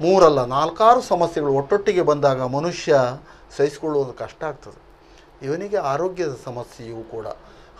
ಮೂರಲ್ಲ, ನಾಲ್ಕಾರು ಸಮಸ್ಯೆಗಳು ಒಟ್ಟೊಟ್ಟಿಗೆ ಬಂದಾಗ ಮನುಷ್ಯ ಸಹಿಸಿಕೊಳ್ಳುವುದು ಕಷ್ಟ ಆಗ್ತದೆ. ಇವನಿಗೆ ಆರೋಗ್ಯದ ಸಮಸ್ಯೆಯೂ ಕೂಡ.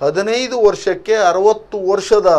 ಹದಿನೈದು ವರ್ಷಕ್ಕೆ ಅರವತ್ತು ವರ್ಷದ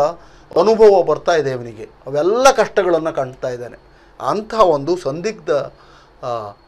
ಅನುಭವ ಬರ್ತಾ ಇದೆ ಇವನಿಗೆ ಅವೆಲ್ಲ ಕಷ್ಟಗಳನ್ನು ಕಾಣ್ತಾ ಇದ್ದಾನೆ. ಅಂಥ ಒಂದು ಸಂದಿಗ್ಧ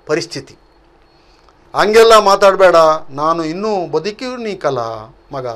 ಪರಿಸ್ಥಿತಿ. ಹಂಗೆಲ್ಲ ಮಾತಾಡಬೇಡ. ನಾನು ಇನ್ನೂ ಬದುಕಿರ್ನೀಕಲ್ಲ ಮಗ,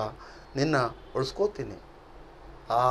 ನಿನ್ನ ಉಳಿಸ್ಕೋತೀನಿ. ಆ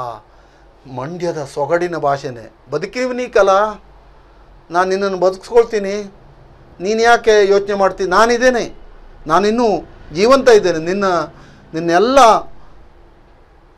ಮಂಡ್ಯದ ಸೊಗಡಿನ ಭಾಷೆನೇ. ಬದುಕಿರ್ನೀಕಲ್ಲ ನಾನು ನಿನ್ನನ್ನು ಬದುಕಿಸ್ಕೊಳ್ತೀನಿ. ನೀನು ಯಾಕೆ ಯೋಚನೆ ಮಾಡ್ತೀನಿ ನಾನಿದ್ದೇನೆ. ನಾನಿನ್ನೂ ಜೀವಂತ ಇದ್ದೇನೆ. ನಿನ್ನ, ನಿನ್ನೆಲ್ಲ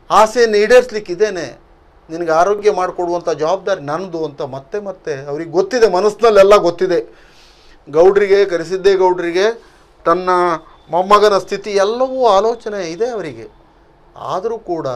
ಆಸೆಯನ್ನು ಈಡೇರಿಸ್ಲಿಕ್ಕಿದ್ದೇನೆ. ನಿನಗೆ ಆರೋಗ್ಯ ಮಾಡಿಕೊಡುವಂಥ ಜವಾಬ್ದಾರಿ ನನ್ನದು ಅಂತ ಮತ್ತೆ ಮತ್ತೆ ಅವ್ರಿಗೆ ಗೊತ್ತಿದೆ. ಮನಸ್ಸಿನಲ್ಲೆಲ್ಲ ಗೊತ್ತಿದೆ. ಗೌಡ್ರಿಗೆ, ಕರೆಸಿದ್ದೇ ಗೌಡ್ರಿಗೆ, ತನ್ನ ಮೊಮ್ಮಗನ ಸ್ಥಿತಿ ಎಲ್ಲವೂ ಆಲೋಚನೆ ಇದೆ ಅವರಿಗೆ. ಆದರೂ ಕೂಡ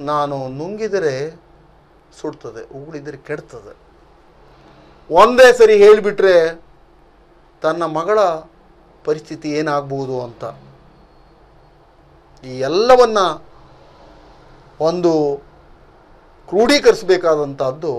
ನಾನು ನುಂಗಿದರೆ ಸುಡ್ತದೆ, ಉಗುಳಿದರೆ ಕೆಡ್ತದೆ. ಒಂದೇ ಸರಿ ಹೇಳಿಬಿಟ್ರೆ ತನ್ನ ಮಗಳ ಪರಿಸ್ಥಿತಿ ಏನಾಗ್ಬೋದು ಅಂತ. ಈ ಎಲ್ಲವನ್ನ ಒಂದು ಕ್ರೋಢೀಕರಿಸಬೇಕಾದಂಥದ್ದು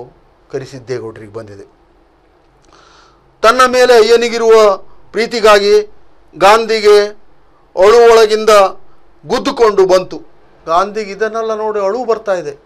ಕರಿಸಿದ್ದೇಗೌಡರಿಗೆ ಬಂದಿದೆ. ತನ್ನ ಮೇಲೆ ಅಯ್ಯನಿಗಿರುವ ಪ್ರೀತಿಗಾಗಿ ಗಾಂಧಿಗೆ ಅಳು ಒಳಗಿಂದ ಗುದ್ದುಕೊಂಡು ಬಂತು. ಗಾಂಧಿಗೆ ಇದನ್ನೆಲ್ಲ ನೋಡಿ ಅಳು ಬರ್ತಾ ಇದೆ.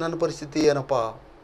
ನನ್ನ ಪರಿಸ್ಥಿತಿ ಏನಪ್ಪ?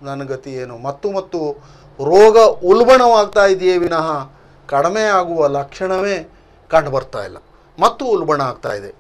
ನನ್ನ ಗತಿ ಏನು? ಮತ್ತು ಮತ್ತು ರೋಗ ಉಲ್ಬಣವಾಗ್ತಾ ಇದೆಯೇ ವಿನಃ ಕಡಿಮೆ ಆಗುವ ಲಕ್ಷಣವೇ ಕಂಡು ಬರ್ತಾ ಇಲ್ಲ. ಮತ್ತು ಉಲ್ಬಣ ಆಗ್ತಾ ಇದೆ.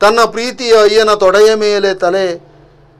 ತನ್ನ ಪ್ರೀತಿಯ ಅಯ್ಯನ ತೊಡೆಯ ಮೇಲೆ ತಲೆ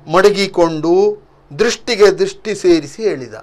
ಮಡಗಿಕೊಂಡು ದೃಷ್ಟಿಗೆ ದೃಷ್ಟಿ ಸೇರಿಸಿ ಹೇಳಿದ.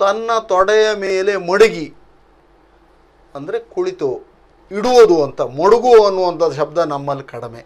ತನ್ನ ತೊಡೆಯ ಮೇಲೆ ಮಡಗಿ, ಅಂದರೆ ಕುಳಿತು ಇಡುವುದು ಅಂತ, ಮೊಡಗು ಅನ್ನುವಂಥ ಶಬ್ದ ನಮ್ಮಲ್ಲಿ ಕಡಿಮೆ.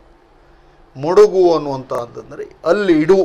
ಮೊಡಗು ಅನ್ನುವಂಥದ್ದಂದರೆ ಅಲ್ಲಿ ಇಡು,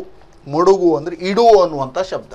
ಮೊಡಗು ಅಂದರೆ ಇಡು ಅನ್ನುವಂಥ ಶಬ್ದ.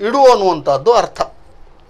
ಇಡು ಅನ್ನುವಂಥದ್ದು ಅರ್ಥ.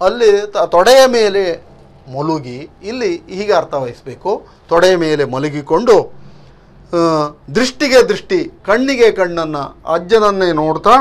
ಅಲ್ಲಿ ತೊಡೆಯ ಮೇಲೆ ಮಲಗಿ ಇಲ್ಲಿ ಹೀಗೆ ಅರ್ಥ ವಹಿಸಬೇಕು. ತೊಡೆಯ ಮೇಲೆ ಮಲಗಿಕೊಂಡು ದೃಷ್ಟಿಗೆ ದೃಷ್ಟಿ, ಕಣ್ಣಿಗೆ ಕಣ್ಣನ್ನು ಅಜ್ಜನನ್ನೇ ನೋಡ್ತಾ,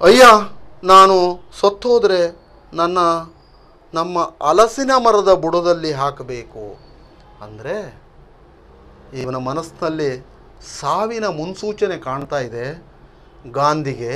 ಅಯ್ಯ, ನಾನು ಸತ್ತೋದ್ರೆ ನನ್ನ, ನಮ್ಮ ಹಲಸಿನ ಮರದ ಬುಡದಲ್ಲಿ ಹಾಕಬೇಕು. ಅಂದರೆ, ಇವನ ಮನಸ್ಸಿನಲ್ಲಿ ಸಾವಿನ ಮುನ್ಸೂಚನೆ ಕಾಣ್ತಾ ಇದೆ ಗಾಂಧಿಗೆ.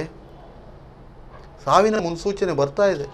ಸಾವಿನ ಮುನ್ಸೂಚನೆ ಬರ್ತಾ ಇದೆ.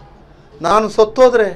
ನಾನು ಸತ್ತೋದ್ರೆ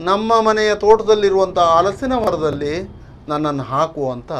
ನಮ್ಮ ಮನೆಯ ತೋಟದಲ್ಲಿರುವಂಥ ಹಲಸಿನ ಮರದಲ್ಲಿ ನನ್ನನ್ನು ಹಾಕು ಅಂತ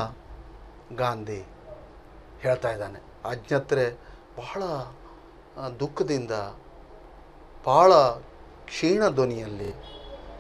ಗಾಂಧಿ ಹೇಳ್ತಾ ಇದ್ದಾನೆ. ಅಜ್ಞತ್ರೆ, ಬಹಳ ದುಃಖದಿಂದ ಭಾಳ ಕ್ಷೀಣ ಧ್ವನಿಯಲ್ಲಿ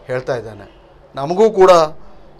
ಹೇಳ್ತಾ ಇದ್ದಾನೆ. ನಮಗೂ ಕೂಡ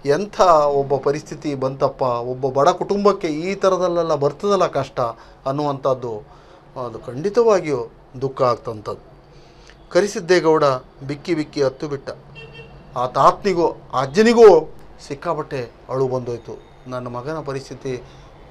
ಎಂಥ ಒಬ್ಬ ಪರಿಸ್ಥಿತಿ ಬಂತಪ್ಪ, ಒಬ್ಬ ಬಡ ಕುಟುಂಬಕ್ಕೆ ಈ ಥರದಲ್ಲೆಲ್ಲ ಬರ್ತದಲ್ಲ ಕಷ್ಟ ಅನ್ನುವಂಥದ್ದು, ಅದು ಖಂಡಿತವಾಗಿಯೂ ದುಃಖ ಆಗ್ತಂಥದ್ದು. ಕರಿಸಿದ್ದೇಗೌಡ ಬಿಕ್ಕಿ ಬಿಕ್ಕಿ ಹತ್ತು ಬಿಟ್ಟ. ಆ ತಾತನಿಗೂ ಅಜ್ಜನಿಗೂ ಸಿಕ್ಕಾಪಟ್ಟೆ ಅಳು ಬಂದೋಯ್ತು. ನನ್ನ ಮಗನ ಪರಿಸ್ಥಿತಿ,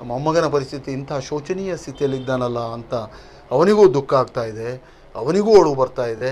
ಮೊಮ್ಮಗನ ಪರಿಸ್ಥಿತಿ ಇಂಥ ಶೋಚನೀಯ ಸ್ಥಿತಿಯಲ್ಲಿದ್ದಾನಲ್ಲ ಅಂತ ಅವನಿಗೂ ದುಃಖ ಆಗ್ತಾ ಇದೆ, ಅವನಿಗೂ ಅಳು ಬರ್ತಾ ಇದೆ.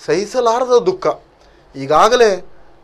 ಸಹಿಸಲಾರದ ದುಃಖ. ಈಗಾಗಲೇ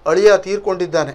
ಅಳಿಯ ತೀರ್ಕೊಂಡಿದ್ದಾನೆ.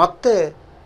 ಮತ್ತೆ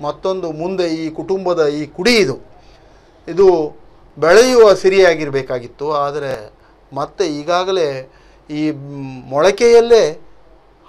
ಮತ್ತೊಂದು ಮುಂದೆ ಈ ಕುಟುಂಬದ ಈ ಕುಡಿ ಇದು. ಇದು ಬೆಳೆಯುವ ಸಿರಿಯಾಗಿರಬೇಕಾಗಿತ್ತು, ಆದರೆ ಮತ್ತೆ ಈಗಾಗಲೇ ಈ ಮೊಳಕೆಯಲ್ಲೇ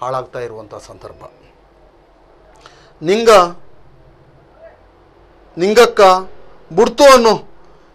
ಹಾಳಾಗ್ತಾ ಇರುವಂಥ ಸಂದರ್ಭ. ನಿಂಗ, ನಿಂಗಕ್ಕ ಬುಡ್ತು ಅನ್ನು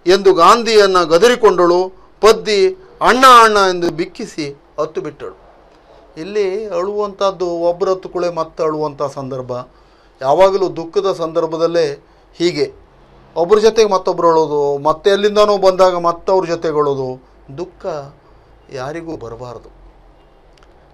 ಎಂದು ಗಾಂಧಿಯನ್ನು ಗದರಿಕೊಂಡಳು, ಪದ್ದಿ ಅಣ್ಣ ಅಣ್ಣ ಎಂದು ಬಿಕ್ಕಿಸಿ ಹತ್ತು ಬಿಟ್ಟಳು. ಇಲ್ಲಿ ಅಳುವಂಥದ್ದು ಒಬ್ಬರ ಹತ್ತು ಕುಳೆ ಮತ್ತೆ ಅಳುವಂಥ ಸಂದರ್ಭ. ಯಾವಾಗಲೂ ದುಃಖದ ಸಂದರ್ಭದಲ್ಲೇ ಹೀಗೆ. ಒಬ್ಬರ ಜೊತೆಗೆ ಮತ್ತೊಬ್ಬರು ಅಳೋದು, ಮತ್ತೆ ಎಲ್ಲಿಂದನೂ ಬಂದಾಗ ಮತ್ತವ್ರ ಜೊತೆಗೆ ಅಳೋದು. ದುಃಖ ಯಾರಿಗೂ ಬರಬಾರ್ದು.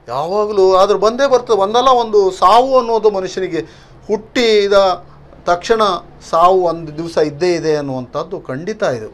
ಯಾವಾಗಲೂ ಆದರೂ ಬಂದೇ ಬರ್ತದೆ. ಒಂದಲ್ಲ ಒಂದು ಸಾವು ಅನ್ನೋದು ಮನುಷ್ಯನಿಗೆ ಹುಟ್ಟಿದ ತಕ್ಷಣ ಸಾವು ಒಂದು ದಿವಸ ಇದ್ದೇ ಇದೆ ಅನ್ನುವಂಥದ್ದು ಖಂಡಿತ ಇದು.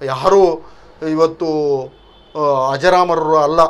ಯಾರೂ ಇವತ್ತು ಅಜರಾಮರರು ಅಲ್ಲ,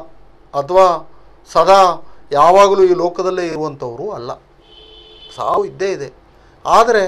ಅಥವಾ ಸದಾ ಯಾವಾಗಲೂ ಈ ಲೋಕದಲ್ಲೇ ಇರುವಂಥವರು ಅಲ್ಲ. ಸಾವು ಇದ್ದೇ ಇದೆ. ಆದರೆ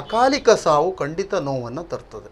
ಅಕಾಲಿಕ ಸಾವು ಖಂಡಿತ ನೋವನ್ನು ತರ್ತದೆ.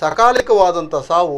ಸಕಾಲಿಕವಾದಂಥ ಸಾವು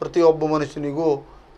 ಪ್ರತಿಯೊಬ್ಬ ಮನುಷ್ಯನಿಗೂ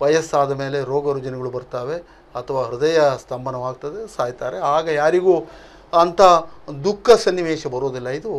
ವಯಸ್ಸಾದ ಮೇಲೆ ರೋಗ ರುಜಿನಗಳು ಬರ್ತವೆ. ಅಥವಾ ಹೃದಯ ಸ್ತಂಭನವಾಗ್ತದೆ, ಸಾಯ್ತಾರೆ. ಆಗ ಯಾರಿಗೂ ಅಂಥ ದುಃಖ ಸನ್ನಿವೇಶ ಬರೋದಿಲ್ಲ ಇದು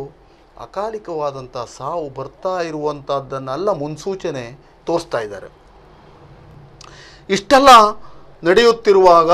ಅಕಾಲಿಕವಾದಂಥ ಸಾವು ಬರ್ತಾ ಇರುವಂಥದ್ದನ್ನೆಲ್ಲ ಮುನ್ಸೂಚನೆ ತೋರಿಸ್ತಾ ಇದ್ದಾರೆ. ಇಷ್ಟೆಲ್ಲ ನಡೆಯುತ್ತಿರುವಾಗ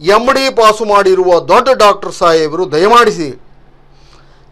ಎಂ ಡಿ ಪಾಸು ಮಾಡಿರುವ ದೊಡ್ಡ ಡಾಕ್ಟರ್ ಸಾಹೇಬರು ದಯಮಾಡಿಸಿ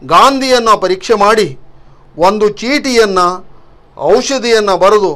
ಗಾಂಧಿಯನ್ನು ಪರೀಕ್ಷೆ ಮಾಡಿ ಒಂದು ಚೀಟಿಯನ್ನು, ಔಷಧಿಯನ್ನು ಬರೆದು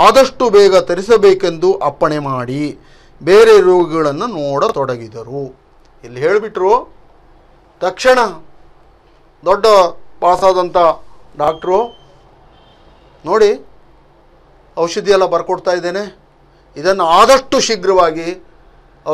ಆದಷ್ಟು ಬೇಗ ತರಿಸಬೇಕೆಂದು ಅಪ್ಪಣೆ ಮಾಡಿ ಬೇರೆ ರೋಗಿಗಳನ್ನು ನೋಡತೊಡಗಿದರು. ಇಲ್ಲಿ ಹೇಳಿಬಿಟ್ರು? ತಕ್ಷಣ ದೊಡ್ಡ ಪಾಸಾದಂಥ ಡಾಕ್ಟ್ರು, ನೋಡಿ ಔಷಧಿ ಎಲ್ಲ ಬರ್ಕೊಡ್ತಾ ಇದ್ದೇನೆ. ಇದನ್ನು ಆದಷ್ಟು ಶೀಘ್ರವಾಗಿ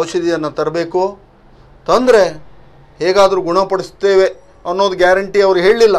ಔಷಧಿಯನ್ನು ತರಬೇಕು. ತಂದರೆ ಹೇಗಾದರೂ ಗುಣಪಡಿಸ್ತೇವೆ ಅನ್ನೋದು ಗ್ಯಾರಂಟಿ ಅವರು ಹೇಳಲಿಲ್ಲ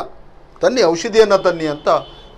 ತನ್ನಿ ಔಷಧಿಯನ್ನು ತನ್ನಿ ಅಂತ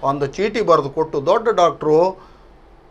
ಒಂದು ಚೀಟಿ ಬರೆದು ಕೊಟ್ಟು ದೊಡ್ಡ ಡಾಕ್ಟ್ರು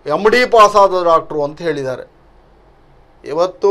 ಎಂ ಡಿ ಪಾಸಾದ ಡಾಕ್ಟ್ರು ಅಂತ ಹೇಳಿದ್ದಾರೆ. ಇವತ್ತು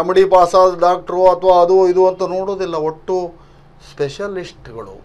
ಎಂ ಡಿ ಪಾಸಾದ ಡಾಕ್ಟ್ರು ಅಥವಾ ಅದು ಇದು ಅಂತ ನೋಡೋದಿಲ್ಲ, ಒಟ್ಟು ಸ್ಪೆಷಲಿಸ್ಟ್ಗಳು.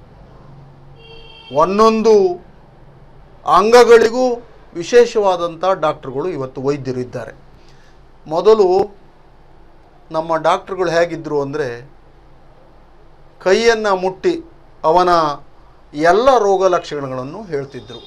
ಒಂದೊಂದು ಅಂಗಗಳಿಗೂ ವಿಶೇಷವಾದಂಥ ಡಾಕ್ಟ್ರುಗಳು ಇವತ್ತು ವೈದ್ಯರು ಇದ್ದಾರೆ ಮೊದಲು ನಮ್ಮ ಡಾಕ್ಟ್ರುಗಳು ಹೇಗಿದ್ದರು ಅಂದರೆ, ಕೈಯನ್ನು ಮುಟ್ಟಿ ಅವನ ಎಲ್ಲ ರೋಗ ಲಕ್ಷಣಗಳನ್ನು ಹೇಳ್ತಿದ್ದರು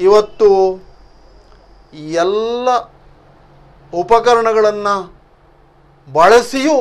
ಇವತ್ತು ಎಲ್ಲ ಉಪಕರಣಗಳನ್ನು ಬಳಸಿಯೂ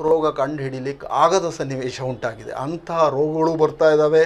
ರೋಗ ಕಂಡುಹಿಡಿಲಿಕ್ಕೆ ಆಗದ ಸನ್ನಿವೇಶ ಉಂಟಾಗಿದೆ. ಅಂತಹ ರೋಗಗಳು ಬರ್ತಾ ಇದ್ದಾವೆ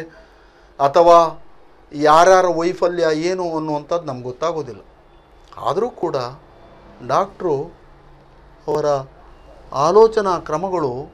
ಅಥವಾ ಯಾರ್ಯಾರ ವೈಫಲ್ಯ ಏನು ಅನ್ನುವಂಥದ್ದು ನಮ್ಗೆ ಗೊತ್ತಾಗೋದಿಲ್ಲ. ಆದರೂ ಕೂಡ ಡಾಕ್ಟ್ರು ಅವರ ಆಲೋಚನಾ ಕ್ರಮಗಳು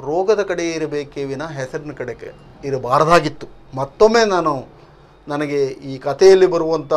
ರೋಗದ ಕಡೆ ಇರಬೇಕೇ ವಿನ ಹೆಸರಿನ ಕಡೆಗೆ ಇರಬಾರ್ದಾಗಿತ್ತು. ಮತ್ತೊಮ್ಮೆ ನಾನು ನನಗೆ ಈ ಕಥೆಯಲ್ಲಿ ಬರುವಂಥ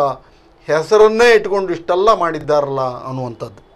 ಹೆಸರನ್ನೇ ಇಟ್ಕೊಂಡು ಇಷ್ಟೆಲ್ಲ ಮಾಡಿದ್ದಾರಲ್ಲ ಅನ್ನುವಂಥದ್ದು.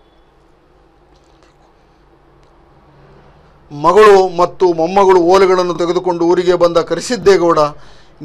ಮಗಳು ಮತ್ತು ಮೊಮ್ಮಗಳು ಓಲೆಗಳನ್ನು ತೆಗೆದುಕೊಂಡು ಊರಿಗೆ ಬಂದ ಕರಿಸಿದ್ದೇಗೌಡ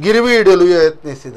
ಗಿರಿವಿ ಇಡಲು ಯತ್ನಿಸಿದ.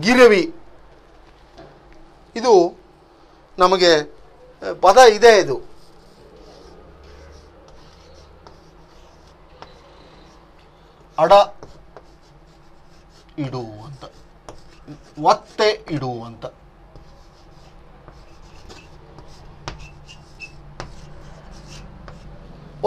ಗಿರವಿ. ಇದು ನಮಗೆ ಪದ ಇದೆ ಇದು. ಅಡ ಇಡು ಅಂತ ಒತ್ತೆ ಇಡು ಅಂತ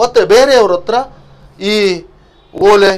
ಒತ್ತೆ ಬೇರೆಯವ್ರ ಹತ್ರ ಈ ಓಲೆ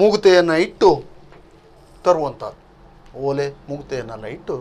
ಮೂಗುತೆಯನ್ನು ಇಟ್ಟು ತರುವಂಥದ್ದು ಓಲೆ ಮೂಗುತೆಯನ್ನೆಲ್ಲ ಇಟ್ಟು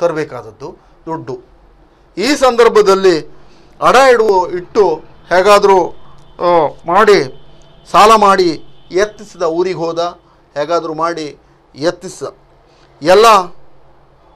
ತರಬೇಕಾದದ್ದು ದುಡ್ಡು. ಈ ಸಂದರ್ಭದಲ್ಲಿ ಅಡ ಇಡುವ, ಇಟ್ಟು ಹೇಗಾದರೂ ಮಾಡಿ, ಸಾಲ ಮಾಡಿ ಎತ್ತಿಸಿದ ಊರಿಗೆ ಹೋದ, ಹೇಗಾದರೂ ಮಾಡಿ ಯತ್ನಿಸಿದ. ಎಲ್ಲ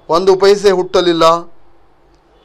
ಒಂದು ಪೈಸೆ ಹುಟ್ಟಲಿಲ್ಲ.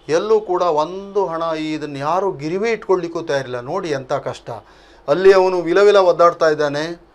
ಎಲ್ಲೂ ಕೂಡ ಒಂದು ಹಣ ಇದನ್ನು ಯಾರೂ ಗಿರಿವಿ ಇಟ್ಕೊಳ್ಳಿಕ್ಕೂ ತಯಾರಿಲ್ಲ. ನೋಡಿ ಎಂಥ ಕಷ್ಟ. ಅಲ್ಲಿ ಅವನು ವಿಲವಿಲ ಒದ್ದಾಡ್ತಾ ಇದ್ದಾನೆ.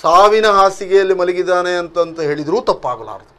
ಸಾವಿನ ಹಾಸಿಗೆಯಲ್ಲಿ ಮಲಗಿದ್ದಾನೆ ಅಂತಂತ ಹೇಳಿದರೂ ತಪ್ಪಾಗಲಾರದು.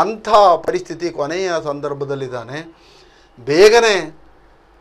ಅಂಥ ಪರಿಸ್ಥಿತಿ ಕೊನೆಯ ಸಂದರ್ಭದಲ್ಲಿದ್ದಾನೆ. ಬೇಗನೆ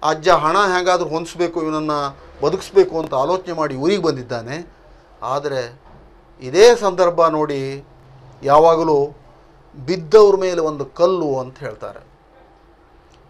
ಅಜ್ಜ ಹಣ ಹೇಗಾದರೂ ಹೊಂದಿಸ್ಬೇಕು, ಇವನನ್ನು ಬದುಕಿಸ್ಬೇಕು ಅಂತ ಆಲೋಚನೆ ಮಾಡಿ ಊರಿಗೆ ಬಂದಿದ್ದಾನೆ. ಆದರೆ ಇದೇ ಸಂದರ್ಭ ನೋಡಿ ಯಾವಾಗಲೂ ಬಿದ್ದವ್ರ ಮೇಲೆ ಒಂದು ಕಲ್ಲು ಅಂತ ಹೇಳ್ತಾರೆ.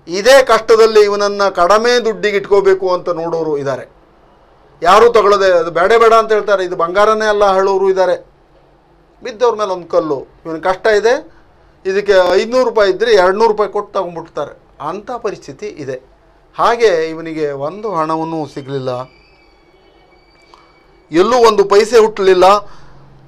ಇದೇ ಕಷ್ಟದಲ್ಲಿ ಇವನನ್ನು ಕಡಿಮೆ ದುಡ್ಡಿಗೆ ಇಟ್ಕೋಬೇಕು ಅಂತ ನೋಡೋರು ಇದ್ದಾರೆ. ಯಾರೂ ತಗೊಳ್ಳದೆ, ಅದು ಬೇಡ ಬೇಡ ಅಂತ ಹೇಳ್ತಾರೆ. ಇದು ಬಂಗಾರನೇ ಅಲ್ಲ ಹೇಳೋರು ಇದ್ದಾರೆ. ಬಿದ್ದವ್ರ ಮೇಲೆ ಒಂದು ಕಲ್ಲು. ಇವನ ಕಷ್ಟ ಇದೆ. ಇದಕ್ಕೆ ಐನೂರು ರೂಪಾಯಿ ಇದ್ದರೆ ಎರಡು ನೂರು ರೂಪಾಯಿ ಕೊಟ್ಟು ತಗೊಂಡ್ಬಿಡ್ತಾರೆ. ಅಂಥ ಪರಿಸ್ಥಿತಿ ಇದೆ. ಹಾಗೆ ಇವನಿಗೆ ಒಂದು ಹಣವನ್ನು ಸಿಗಲಿಲ್ಲ. ಎಲ್ಲೂ ಒಂದು ಪೈಸೆ ಹುಟ್ಟಲಿಲ್ಲ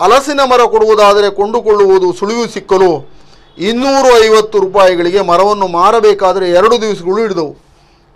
ಹಲಸಿನ ಮರ ಕೊಡುವುದಾದರೆ ಕೊಂಡುಕೊಳ್ಳುವುದು ಸುಳಿವು ಸಿಕ್ಕಲು. ಇನ್ನೂರು ಐವತ್ತು ರೂಪಾಯಿಗಳಿಗೆ ಮರವನ್ನು ಮಾರಬೇಕಾದರೆ ಎರಡು ದಿವಸಗಳು ಹಿಡಿದವು.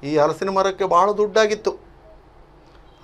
ಈ ಹಲಸಿನ ಮರಕ್ಕೆ ಭಾಳ ದುಡ್ಡಾಗಿತ್ತು.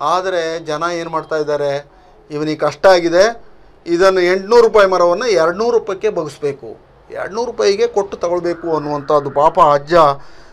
ಆದರೆ ಜನ ಏನು ಮಾಡ್ತಾ ಇದ್ದಾರೆ? ಇವನಿಗೆ ಕಷ್ಟ ಆಗಿದೆ. ಇದನ್ನು ಎಂಟುನೂರು ರೂಪಾಯಿ ಮರವನ್ನು ಎರಡುನೂರು ರೂಪಾಯಿಗೆ ಬಗ್ಗಿಸ್ಬೇಕು. ಎರಡುನೂರು ರೂಪಾಯಿಗೆ ಕೊಟ್ಟು ತಗೊಳ್ಬೇಕು ಅನ್ನುವಂಥದ್ದು ಪಾಪ ಅಜ್ಜ.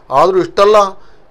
ಆದರೂ ಇಷ್ಟಲ್ಲ.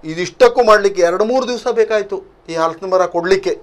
ಇದಿಷ್ಟಕ್ಕೂ ಮಾಡಲಿಕ್ಕೆ ಎರಡು ಮೂರು ದಿವಸ ಬೇಕಾಯಿತು ಈ ಹಲಸಿನ ಮರ ಕೊಡಲಿಕ್ಕೆ.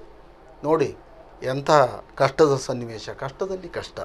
ನೋಡಿ ಎಂಥ ಕಷ್ಟದ ಸನ್ನಿವೇಶ? ಕಷ್ಟದಲ್ಲಿ ಕಷ್ಟ.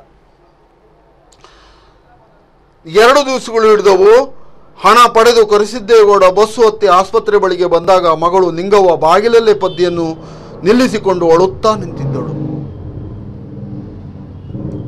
ಎರಡು ದಿವಸಗಳು ಹಿಡಿದವು. ಹಣ ಪಡೆದು ಕರೆಸಿದ್ದೇಗೌಡ ಬಸ್ಸು ಹತ್ತಿ ಆಸ್ಪತ್ರೆ ಬಳಿಗೆ ಬಂದಾಗ ಮಗಳು ನಿಂಗವ್ವ ಬಾಗಿಲಲ್ಲೇ ಪದ್ಯನ್ನು ನಿಲ್ಲಿಸಿಕೊಂಡು ಅಳುತ್ತಾ ನಿಂತಿದ್ದಳು.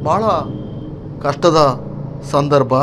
ಬಹಳ ಕಷ್ಟದ ಸಂದರ್ಭ.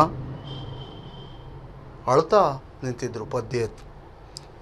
ಅಳ್ತಾ ನಿಂತಿದ್ರು ಪದ್ಯ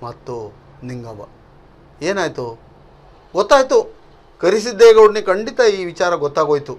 ಮತ್ತು ನಿಂಗವ್ವ. ಏನಾಯಿತು? ಗೊತ್ತಾಯಿತು. ಕರೆಸಿದ್ದೇಗೌಡನಿಗೆ ಖಂಡಿತ ಈ ವಿಚಾರ ಗೊತ್ತಾಗೋಯ್ತು.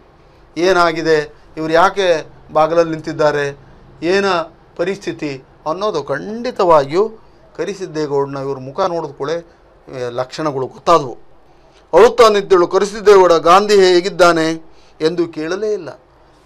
ಏನಾಗಿದೆ? ಇವರು ಯಾಕೆ ಬಾಗಿಲಲ್ಲಿ ನಿಂತಿದ್ದಾರೆ? ಏನ ಪರಿಸ್ಥಿತಿ? ಅನ್ನೋದು ಖಂಡಿತವಾಗಿಯೂ ಕರಿಸಿದ್ದೇಗೌಡನ ಇವ್ರ ಮುಖ ನೋಡಿದ ಕೂಡಲೇ ಲಕ್ಷಣಗಳು ಗೊತ್ತಾದವು. ಅಳುತ್ತಾ ನಿಂತಳು ಕರೆಸಿದ್ದೇಗೌಡ ಗಾಂಧಿ ಹೇಗಿದ್ದಾನೆ ಎಂದು ಕೇಳಲೇ ಇಲ್ಲ.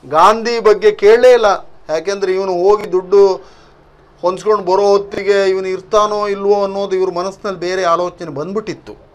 ಗಾಂಧಿ ಬಗ್ಗೆ ಕೇಳಲೇ ಇಲ್ಲ. ಯಾಕೆಂದರೆ ಇವನು ಹೋಗಿ ದುಡ್ಡು ಹೊಂಚ್ಕೊಂಡು ಬರೋ ಹೊತ್ತಿಗೆ ಇವನು ಇರ್ತಾನೋ ಇಲ್ವೋ ಅನ್ನೋದು ಇವ್ರ ಮನಸ್ಸಿನಲ್ಲಿ ಬೇರೆ ಆಲೋಚನೆ ಬಂದ್ಬಿಟ್ಟಿತ್ತು.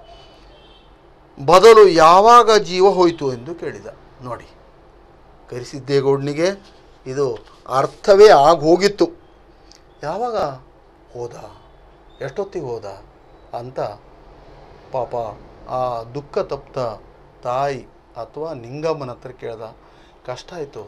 ಬದಲು ಯಾವಾಗ ಜೀವ ಹೋಯಿತು ಎಂದು ಕೇಳಿದ. ನೋಡಿ ಕರಿಸಿದ್ದೇಗೌಡನಿಗೆ ಇದು ಅರ್ಥವೇ ಆಗಿ ಹೋಗಿತ್ತು ಯಾವಾಗ? ಹೋದ, ಎಷ್ಟೊತ್ತಿಗೆ ಹೋದ ಅಂತ ಪಾಪ ಆ ದುಃಖ ತಪ್ತ ತಾಯಿ ಅಥವಾ ನಿಂಗಮ್ಮನ ಹತ್ರ ಕೇಳ್ದ. ಕಷ್ಟ ಆಯಿತು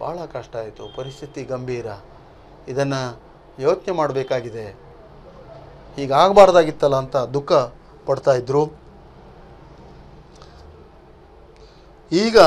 ಭಾಳ ಕಷ್ಟ ಆಯಿತು, ಪರಿಸ್ಥಿತಿ ಗಂಭೀರ. ಇದನ್ನು ಯೋಚನೆ ಮಾಡಬೇಕಾಗಿದೆ. ಹೀಗಾಗಬಾರ್ದಾಗಿತ್ತಲ್ಲ ಅಂತ ದುಃಖ ಪಡ್ತಾ ಇದ್ರು ಈಗ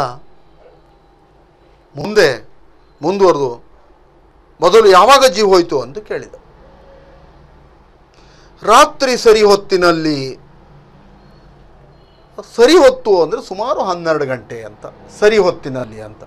ಮುಂದೆ ಮುಂದುವರೆದು ಮೊದಲು ಯಾವಾಗ ಜೀವ ಹೋಯಿತು ಅಂತ ಕೇಳಿದ. ರಾತ್ರಿ ಸರಿ ಹೊತ್ತಿನಲ್ಲಿ ಸರಿ ಹೊತ್ತು ಅಂದರೆ ಸುಮಾರು ಹನ್ನೆರಡು ಗಂಟೆ ಅಂತ, ಸರಿ ಹೊತ್ತಿನಲ್ಲಿ ಅಂತ.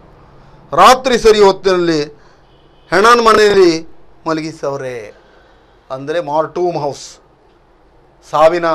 ರಾತ್ರಿ ಸರಿ ಹೊತ್ತಿನಲ್ಲಿ ಹೆಣನ್ ಮನೆಯಲ್ಲಿ ಮಲಗಿಸವ್ರೆ ಅಂದರೆ ಮಾರ್ಟೂಮ್ ಹೌಸ್, ಸಾವಿನ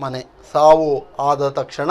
ಮನೆ, ಸಾವು ಆದ ತಕ್ಷಣ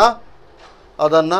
ಅದನ್ನು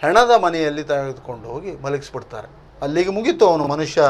ಹೆಣದ ಮನೆಯಲ್ಲಿ ತೆಗೆದುಕೊಂಡು ಹೋಗಿ ಮಲಗಿಸ್ಬಿಡ್ತಾರೆ. ಅಲ್ಲಿಗೆ ಮುಗಿತು ಅವನು. ಮನುಷ್ಯ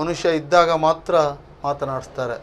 ಮನುಷ್ಯ ಇದ್ದಾಗ ಮಾತ್ರ ಮಾತನಾಡಿಸ್ತಾರೆ.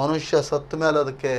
ಮನುಷ್ಯ ಸತ್ತ ಮೇಲೆ ಅದಕ್ಕೆ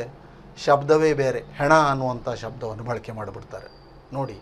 ಶಬ್ದವೇ ಬೇರೆ. ಹೆಣ ಅನ್ನುವಂಥ ಶಬ್ದವನ್ನು ಬಳಕೆ ಮಾಡಿಬಿಡ್ತಾರೆ. ನೋಡಿ,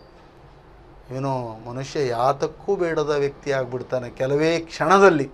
ಇವನು ಮನುಷ್ಯ ಯಾತಕ್ಕೂ ಬೇಡದ ವ್ಯಕ್ತಿ ಆಗಿಬಿಡ್ತಾನೆ. ಕೆಲವೇ ಕ್ಷಣದಲ್ಲಿ.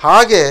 ಹಾಗೆ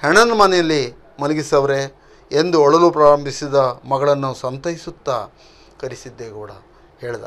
ಹೆಣನ ಮನೆಯಲ್ಲಿ ಮಲಗಿಸವ್ರೆ ಎಂದು ಒಳಲು ಪ್ರಾರಂಭಿಸಿದ ಮಗಳನ್ನು ಸಂತೈಸುತ್ತಾ ಕರೆಸಿದ್ದೇಗೌಡ ಹೇಳ್ದ.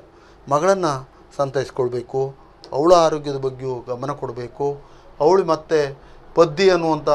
ಮಗಳನ್ನು ಸಂತೈಸ್ಕೊಳ್ಬೇಕು, ಅವಳ ಆರೋಗ್ಯದ ಬಗ್ಗೆಯೂ ಗಮನ ಕೊಡಬೇಕು. ಅವಳು ಮತ್ತೆ ಪದ್ದಿ ಅನ್ನುವಂಥ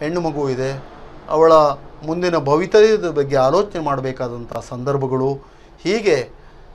ಹೆಣ್ಣು ಮಗು ಇದೆ. ಅವಳ ಮುಂದಿನ ಭವಿತವ್ಯದ ಬಗ್ಗೆ ಆಲೋಚನೆ ಮಾಡಬೇಕಾದಂಥ ಸಂದರ್ಭಗಳು. ಹೀಗೆ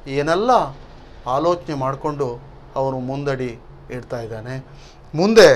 ಏನೆಲ್ಲ ಆಲೋಚನೆ ಮಾಡಿಕೊಂಡು ಅವನು ಮುಂದಡಿ ಇಡ್ತಾ ಇದ್ದಾನೆ. ಮುಂದೆ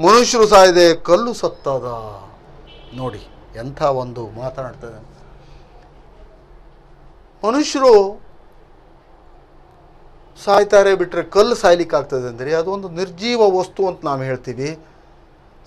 ಮನುಷ್ಯರು ಸಾಯದೆ ಕಲ್ಲು ಸತ್ತದ. ನೋಡಿ ಎಂಥ ಒಂದು ಮಾತನಾಡ್ತಾ ಇದ್ದಾನೆ. ಮನುಷ್ಯರು ಸಾಯ್ತಾರೆ ಬಿಟ್ಟರೆ ಕಲ್ಲು ಸಾಯ್ಲಿಕ್ಕಾಗ್ತದೆ ಅಂದರೆ ಅದೊಂದು ನಿರ್ಜೀವ ವಸ್ತು ಅಂತ ನಾವು ಹೇಳ್ತೀವಿ.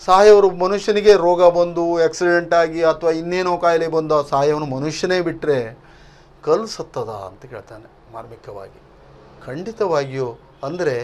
ಸಾಯೋರು ಮನುಷ್ಯನಿಗೆ ರೋಗ ಬಂದು ಆಕ್ಸಿಡೆಂಟ್ ಆಗಿ ಅಥವಾ ಇನ್ನೇನೋ ಕಾಯಿಲೆ ಬಂದು ಸಾಯೋನು ಮನುಷ್ಯನೇ ಬಿಟ್ಟರೆ ಕಲ್ಲು ಸತ್ತದ ಅಂತ ಕೇಳ್ತಾನೆ ಮಾರ್ಮಿಕವಾಗಿ. ಖಂಡಿತವಾಗಿಯೂ ಅಂದರೆ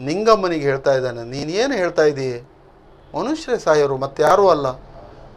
ನಿಂಗಮ್ಮನಿಗೆ ಹೇಳ್ತಾ ಇದ್ದಾನೆ ನೀನೇನು ಹೇಳ್ತಾ ಇದ್ದೀ? ಮನುಷ್ಯರೇ ಸಾಯೋರು ಮತ್ತಾರೂ ಅಲ್ಲ.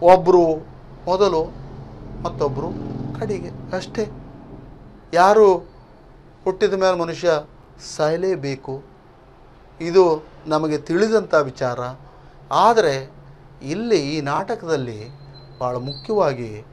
ಒಬ್ಬರು ಮೊದಲು ಮತ್ತೊಬ್ಬರು ಕಡೆಗೆ ಅಷ್ಟೇ. ಯಾರು ಹುಟ್ಟಿದ ಮೇಲೆ ಮನುಷ್ಯ ಸಾಯಲೇಬೇಕು. ಇದು ನಮಗೆ ತಿಳಿದಂಥ ವಿಚಾರ. ಆದರೆ ಇಲ್ಲಿ ಈ ನಾಟಕದಲ್ಲಿ ಭಾಳ ಮುಖ್ಯವಾಗಿ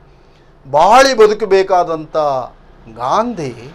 ಬಾಳಿ ಬದುಕಬೇಕಾದಂಥ ಗಾಂಧಿ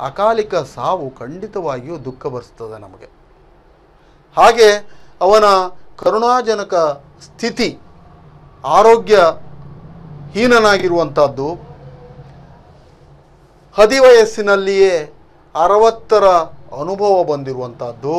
ಅಕಾಲಿಕ ಸಾವು ಖಂಡಿತವಾಗಿಯೂ ದುಃಖ ಬರೆಸ್ತದೆ ನಮಗೆ. ಹಾಗೆ ಅವನ ಕರುಣಾಜನಕ ಸ್ಥಿತಿ ಆರೋಗ್ಯ ಹೀನನಾಗಿರುವಂಥದ್ದು ಹದಿವಯಸ್ಸಿನಲ್ಲಿಯೇ ಅರವತ್ತರ ಅನುಭವ ಬಂದಿರುವಂಥದ್ದು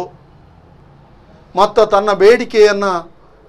ಮತ್ತು ತನ್ನ ಬೇಡಿಕೆಯನ್ನು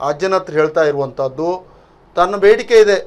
ಅಜ್ಜನ ಹತ್ರ ಹೇಳ್ತಾ ಇರುವಂಥದ್ದು ತನ್ನ ಬೇಡಿಕೆ ಇದೆ,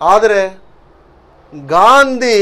ಆದರೆ ಗಾಂಧಿ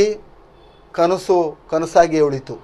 ಕನಸು ಕನಸಾಗಿ ಉಳಿತು.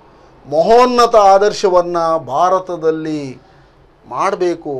ಮಹೋನ್ನತ ಆದರ್ಶವನ್ನು ಭಾರತದಲ್ಲಿ ಮಾಡಬೇಕು,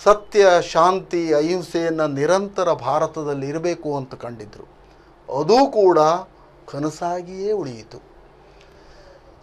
ಸತ್ಯ, ಶಾಂತಿ, ಅಹಿಂಸೆಯನ್ನು ನಿರಂತರ ಭಾರತದಲ್ಲಿ ಇರಬೇಕು ಅಂತ ಕಂಡಿದ್ದರು ಅದೂ ಕೂಡ ಕನಸಾಗಿಯೇ ಉಳಿಯಿತು.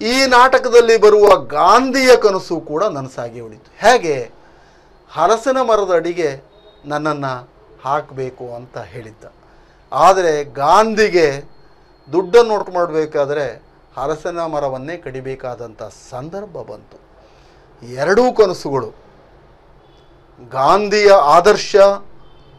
ಈ ನಾಟಕದಲ್ಲಿ ಬರುವ ಗಾಂಧಿಯ ಕನಸು ಕೂಡ ನನಸಾಗಿ ಉಳಿತು. ಹೇಗೆ? ಹಲಸಿನ ಮರದ ಅಡಿಗೆ ನನ್ನನ್ನು ಹಾಕಬೇಕು ಅಂತ ಹೇಳಿದ್ದ. ಆದರೆ ಗಾಂಧಿಗೆ ದುಡ್ಡನ್ನು ನೋಟ್ ಮಾಡಬೇಕಾದ್ರೆ ಹಲಸಿನ ಮರವನ್ನೇ ಕಡಿಬೇಕಾದಂಥ ಸಂದರ್ಭ ಬಂತು. ಎರಡೂ ಕನಸುಗಳು, ಗಾಂಧಿಯ ಆದರ್ಶ,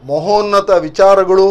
ಮಹೋನ್ನತ ವಿಚಾರಗಳು,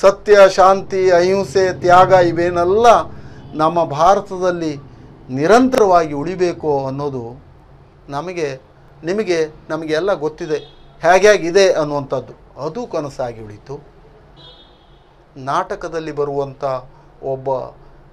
ಸತ್ಯ, ಶಾಂತಿ, ಅಹಿಂಸೆ, ತ್ಯಾಗ ಇವೇನೆಲ್ಲ ನಮ್ಮ ಭಾರತದಲ್ಲಿ ನಿರಂತರವಾಗಿ ಉಳಿಬೇಕು ಅನ್ನೋದು ನಮಗೆ, ನಿಮಗೆ, ನಮಗೆಲ್ಲ ಗೊತ್ತಿದೆ. ಹೇಗಾಗಿದೆ ಅನ್ನುವಂಥದ್ದು. ಅದು ಕನಸಾಗಿ ಉಳಿತು. ನಾಟಕದಲ್ಲಿ ಬರುವಂಥ ಒಬ್ಬ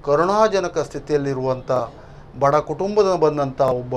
ಕರುಣಾಜನಕ ಸ್ಥಿತಿಯಲ್ಲಿರುವಂಥ, ಬಡ ಕುಟುಂಬದ ಬಂದಂಥ ಒಬ್ಬ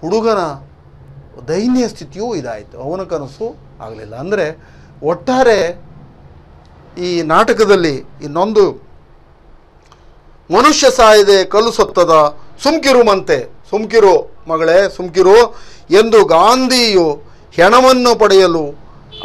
ಹುಡುಗನ ದೈನ್ಯ ಸ್ಥಿತಿಯೂ ಇದಾಯಿತು. ಅವನ ಕನಸು ಆಗಲಿಲ್ಲ. ಅಂದರೆ ಒಟ್ಟಾರೆ ಈ ನಾಟಕದಲ್ಲಿ ಇನ್ನೊಂದು ಮನುಷ್ಯ ಸಾಯದೆ ಕಲ್ಲು ಸತ್ತದ ಸುಮ್ಕಿರು ಮಂತೆ. ಸುಮ್ಕಿರು ಮಗಳೇ, ಸುಮ್ಕಿರು ಎಂದು ಗಾಂಧಿಯು ಹೆಣವನ್ನು ಪಡೆಯಲು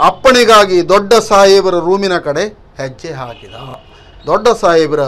ಅಪ್ಪಣೆಗಾಗಿ ದೊಡ್ಡ ಸಾಹೇಬರ ರೂಮಿನ ಕಡೆ ಹೆಜ್ಜೆ ಹಾಕಿದ. ದೊಡ್ಡ ಸಾಹೇಬರ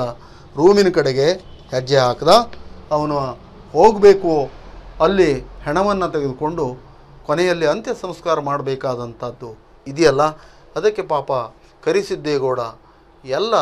ರೂಮಿನ ಕಡೆಗೆ ಹೆಜ್ಜೆ ಹಾಕಿದ. ಅವನು ಹೋಗಬೇಕು, ಅಲ್ಲಿ ಹೆಣವನ್ನು ತೆಗೆದುಕೊಂಡು ಕೊನೆಯಲ್ಲಿ ಅಂತ್ಯ ಸಂಸ್ಕಾರ ಮಾಡಬೇಕಾದಂಥದ್ದು ಇದೆಯಲ್ಲ? ಅದಕ್ಕೆ ಪಾಪ ಕರಿಸಿದ್ದೇಗೌಡ ಎಲ್ಲ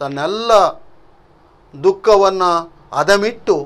ತನ್ನೆಲ್ಲ ದುಃಖವನ್ನು ಅದಮಿಟ್ಟು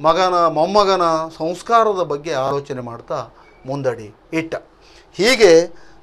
ಮಗನ, ಮೊಮ್ಮಗನ ಸಂಸ್ಕಾರದ ಬಗ್ಗೆ ಆಲೋಚನೆ ಮಾಡ್ತಾ ಮುಂದಡಿ ಇಟ್ಟ. ಹೀಗೆ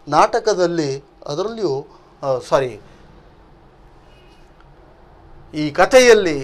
ನಾಟಕದಲ್ಲಿ ಅದರಲ್ಲಿಯೂ ಸಾರಿ ಈ ಕಥೆಯಲ್ಲಿ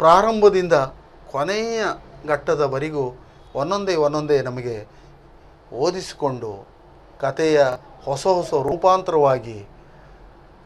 ಪ್ರಾರಂಭದಿಂದ ಕೊನೆಯ ಘಟ್ಟದವರೆಗೂ ಒಂದೊಂದೇ ಒಂದೊಂದೇ ನಮಗೆ ಓದಿಸಿಕೊಂಡು ಕಥೆಯ ಹೊಸ ಹೊಸ ರೂಪಾಂತರವಾಗಿ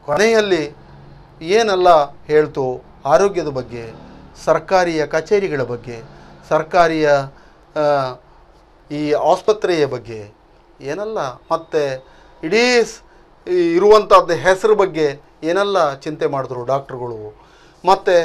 ಕೊನೆಯಲ್ಲಿ ಏನೆಲ್ಲ ಹೇಳ್ತು ಆರೋಗ್ಯದ ಬಗ್ಗೆ, ಸರ್ಕಾರಿಯ ಕಚೇರಿಗಳ ಬಗ್ಗೆ, ಸರ್ಕಾರಿಯ ಈ ಆಸ್ಪತ್ರೆಯ ಬಗ್ಗೆ ಏನೆಲ್ಲ, ಮತ್ತು ಇಡೀ ಇರುವಂಥದ್ದು ಹೆಸರು ಬಗ್ಗೆ ಏನೆಲ್ಲ ಚಿಂತೆ ಮಾಡಿದ್ರು ಡಾಕ್ಟ್ರುಗಳು. ಮತ್ತು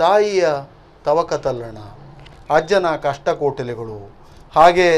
ತಾಯಿಯ ತವಕ ತಲ್ಲಣ ಅಜ್ಜನ ಕಷ್ಟ ಕೋಟಲೆಗಳು ಹಾಗೆ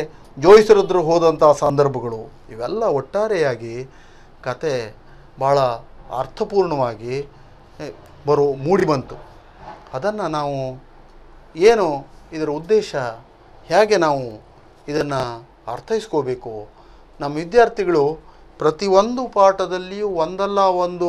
ಜೋಯಿಸರುದ್ರು ಹೋದಂಥ ಸಂದರ್ಭಗಳು, ಇವೆಲ್ಲ ಒಟ್ಟಾರೆಯಾಗಿ ಕತೆ ಭಾಳ ಅರ್ಥಪೂರ್ಣವಾಗಿ ಬರೋ ಮೂಡಿ ಬಂತು. ಅದನ್ನು ನಾವು ಏನು ಇದರ ಉದ್ದೇಶ ಹೇಗೆ ನಾವು ಇದನ್ನು ಅರ್ಥೈಸ್ಕೋಬೇಕು? ನಮ್ಮ ವಿದ್ಯಾರ್ಥಿಗಳು ಪ್ರತಿಯೊಂದು ಪಾಠದಲ್ಲಿಯೂ ಒಂದಲ್ಲ ಒಂದು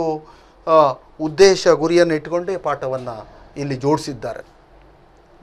ಉದ್ದೇಶ ಗುರಿಯನ್ನು ಇಟ್ಕೊಂಡೇ ಪಾಠವನ್ನು ಇಲ್ಲಿ ಜೋಡಿಸಿದ್ದಾರೆ.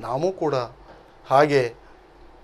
ನಾವು ಕೂಡ ಹಾಗೆ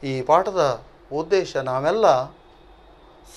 ಈ ಪಾಠದ ಉದ್ದೇಶ ನಾವೆಲ್ಲ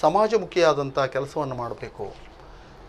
ಸಮಾಜಮುಖಿಯಾದಂಥ ಕೆಲಸವನ್ನು ಮಾಡಬೇಕು.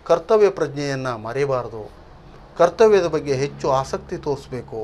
ಕರ್ತವ್ಯ ಪ್ರಜ್ಞೆಯನ್ನು ಮರೆಯಬಾರದು. ಕರ್ತವ್ಯದ ಬಗ್ಗೆ ಹೆಚ್ಚು ಆಸಕ್ತಿ ತೋರಿಸಬೇಕು.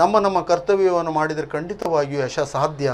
ನಮ್ಮ ನಮ್ಮ ಕರ್ತವ್ಯವನ್ನು ಮಾಡಿದರೆ ಖಂಡಿತವಾಗಿಯೂ ಯಶ ಸಾಧ್ಯ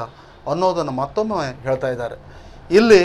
ಅನ್ನೋದನ್ನು ಮತ್ತೊಮ್ಮೆ ಹೇಳ್ತಾ ಇದ್ದಾರೆ. ಇಲ್ಲಿ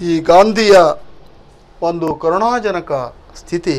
ಈ ಗಾಂಧಿಯ ಒಂದು ಕರುಣಾಜನಕ ಸ್ಥಿತಿ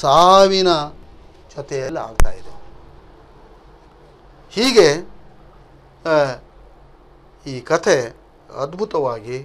ಸಾವಿನ ಜೊತೆಯಲ್ಲಿ ಇದೆ. ಹೀಗೆ ಈ ಕಥೆ ಅದ್ಭುತವಾಗಿ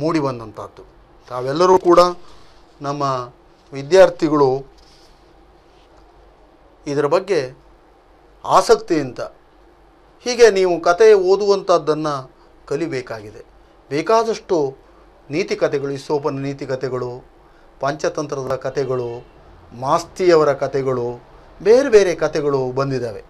ಮೂಡಿ ಬಂದಂಥದ್ದು ತಾವೆಲ್ಲರೂ ಕೂಡ ನಮ್ಮ ವಿದ್ಯಾರ್ಥಿಗಳು ಇದರ ಬಗ್ಗೆ ಆಸಕ್ತಿಯಿಂದ ಹೀಗೆ ನೀವು ಕತೆ ಓದುವಂಥದ್ದನ್ನು ಕಲಿಬೇಕಾಗಿದೆ. ಬೇಕಾದಷ್ಟು ನೀತಿ ಕಥೆಗಳು, ಇಸೋಪನ ನೀತಿ ಕಥೆಗಳು, ಪಂಚತಂತ್ರದ ಕಥೆಗಳು, ಮಾಸ್ತಿಯವರ ಕಥೆಗಳು, ಬೇರೆ ಬೇರೆ ಕಥೆಗಳು ಬಂದಿದ್ದಾವೆ.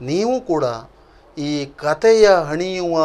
ನೀವು ಕೂಡ ಈ ಕಥೆಯ ಹಣಿಯುವ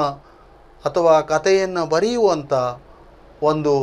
ಅಥವಾ ಕಥೆಯನ್ನು ಬರೆಯುವಂಥ ಒಂದು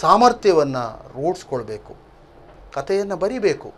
ಸಾಮರ್ಥ್ಯವನ್ನು ರೂಢಿಸ್ಕೊಳ್ಬೇಕು. ಕಥೆಯನ್ನು ಬರಿಬೇಕು.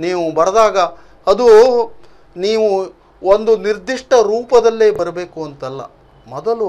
ನೀವು ಬರೆದಾಗ ಅದು ನೀವು ಒಂದು ನಿರ್ದಿಷ್ಟ ರೂಪದಲ್ಲೇ ಬರಬೇಕು ಅಂತಲ್ಲ. ಮೊದಲು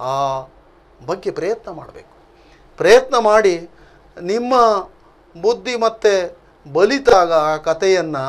ಆ ಬಗ್ಗೆ ಪ್ರಯತ್ನ ಮಾಡಬೇಕು. ಪ್ರಯತ್ನ ಮಾಡಿ ನಿಮ್ಮ ಬುದ್ಧಿ ಮತ್ತು ಬಲಿತಾಗ ಆ ಕಥೆಯನ್ನು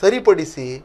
ಸರಿಪಡಿಸಿ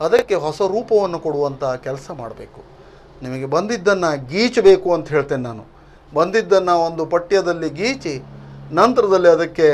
ಅದಕ್ಕೆ ಹೊಸ ರೂಪವನ್ನು ಕೊಡುವಂಥ ಕೆಲಸ ಮಾಡಬೇಕು. ನಿಮಗೆ ಬಂದಿದ್ದನ್ನು ಗೀಚಬೇಕು ಅಂತ ಹೇಳ್ತೇನೆ ನಾನು. ಬಂದಿದ್ದನ್ನು ಒಂದು ಪಠ್ಯದಲ್ಲಿ ಗೀಚಿ, ನಂತರದಲ್ಲಿ ಅದಕ್ಕೆ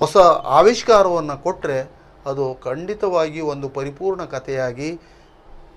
ಹೊಸ ಆವಿಷ್ಕಾರವನ್ನು ಕೊಟ್ಟರೆ ಅದು ಖಂಡಿತವಾಗಿ ಒಂದು ಪರಿಪೂರ್ಣ ಕಥೆಯಾಗಿ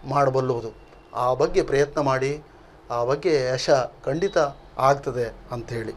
ಮಾಡಬಲ್ಲುವುದು ಆ ಬಗ್ಗೆ ಪ್ರಯತ್ನ ಮಾಡಿ, ಆ ಬಗ್ಗೆ ಯಶ ಖಂಡಿತ ಆಗ್ತದೆ ಅಂಥೇಳಿ.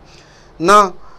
ನಾ,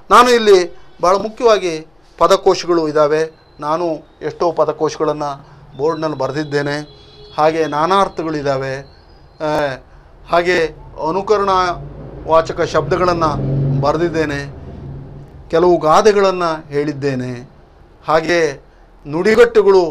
ನಾನು ಇಲ್ಲಿ ಭಾಳ ಮುಖ್ಯವಾಗಿ ಪದಕೋಶಗಳು ಇದ್ದಾವೆ ನಾನು ಎಷ್ಟೋ ಪದಕೋಶಗಳನ್ನು ಬೋರ್ಡ್ನಲ್ಲಿ ಬರೆದಿದ್ದೇನೆ. ಹಾಗೆ ನಾನಾರ್ಥಗಳಿದ್ದಾವೆ ಹಾಗೆ ಅನುಕರಣ ವಾಚಕ ಶಬ್ದಗಳನ್ನು ಬರೆದಿದ್ದೇನೆ. ಕೆಲವು ಗಾದೆಗಳನ್ನು ಹೇಳಿದ್ದೇನೆ. ಹಾಗೆ ನುಡಿಗಟ್ಟುಗಳು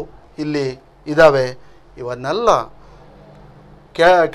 ಇಲ್ಲಿ ಇದ್ದಾವೆ ಇವನ್ನೆಲ್ಲ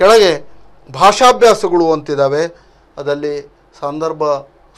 ಕೆಳಗೆ ಭಾಷಾಭ್ಯಾಸಗಳು ಅಂತಿದ್ದಾವೆ ಅದರಲ್ಲಿ ಸಂದರ್ಭ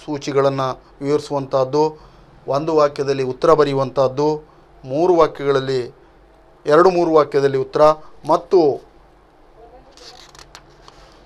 ಸೂಚಿಗಳನ್ನು ವಿವರಿಸುವಂಥದ್ದು ಒಂದು ವಾಕ್ಯದಲ್ಲಿ ಉತ್ತರ ಬರೆಯುವಂಥದ್ದು ಮೂರು ವಾಕ್ಯಗಳಲ್ಲಿ, ಎರಡು ಮೂರು ವಾಕ್ಯದಲ್ಲಿ ಉತ್ತರ ಮತ್ತು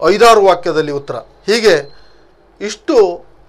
ಐದಾರು ವಾಕ್ಯದಲ್ಲಿ ಉತ್ತರ. ಹೀಗೆ ಇಷ್ಟು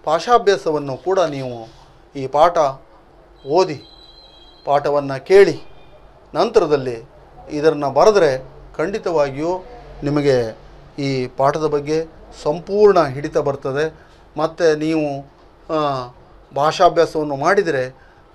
ಭಾಷಾಭ್ಯಾಸವನ್ನು ಕೂಡ ನೀವು ಈ ಪಾಠ ಓದಿ, ಪಾಠವನ್ನು ಕೇಳಿ, ನಂತರದಲ್ಲಿ ಇದನ್ನು ಬರೆದ್ರೆ ಖಂಡಿತವಾಗಿಯೂ ನಿಮಗೆ ಈ ಪಾಠದ ಬಗ್ಗೆ ಸಂಪೂರ್ಣ ಹಿಡಿತ ಬರ್ತದೆ. ಮತ್ತು ನೀವು ಭಾಷಾಭ್ಯಾಸವನ್ನು ಮಾಡಿದರೆ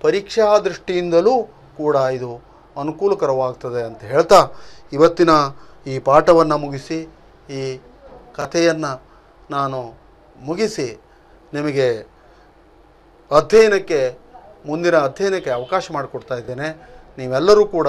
ಪರೀಕ್ಷಾ ದೃಷ್ಟಿಯಿಂದಲೂ ಕೂಡ ಇದು ಅನುಕೂಲಕರವಾಗ್ತದೆ ಅಂತ ಹೇಳ್ತಾ ಇವತ್ತಿನ ಈ ಪಾಠವನ್ನು ಮುಗಿಸಿ, ಈ ಕಥೆಯನ್ನು ನಾನು ಮುಗಿಸಿ ನಿಮಗೆ ಅಧ್ಯಯನಕ್ಕೆ, ಮುಂದಿನ ಅಧ್ಯಯನಕ್ಕೆ ಅವಕಾಶ ಮಾಡಿಕೊಡ್ತಾ ಇದ್ದೇನೆ. ನೀವೆಲ್ಲರೂ ಕೂಡ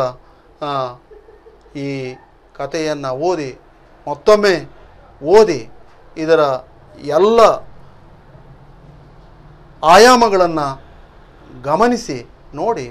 ಈ ಕಥೆಯನ್ನು ಓದಿ, ಮತ್ತೊಮ್ಮೆ ಓದಿ, ಇದರ ಎಲ್ಲ ಆಯಾಮಗಳನ್ನು ಗಮನಿಸಿ, ನೋಡಿ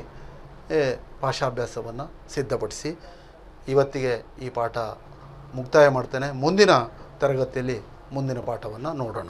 ಭಾಷಾಭ್ಯಾಸವನ್ನು ಸಿದ್ಧಪಡಿಸಿ. ಇವತ್ತಿಗೆ ಈ ಪಾಠ ಮುಕ್ತಾಯ ಮಾಡ್ತೇನೆ. ಮುಂದಿನ ತರಗತಿಯಲ್ಲಿ ಮುಂದಿನ ಪಾಠವನ್ನು ನೋಡೋಣ.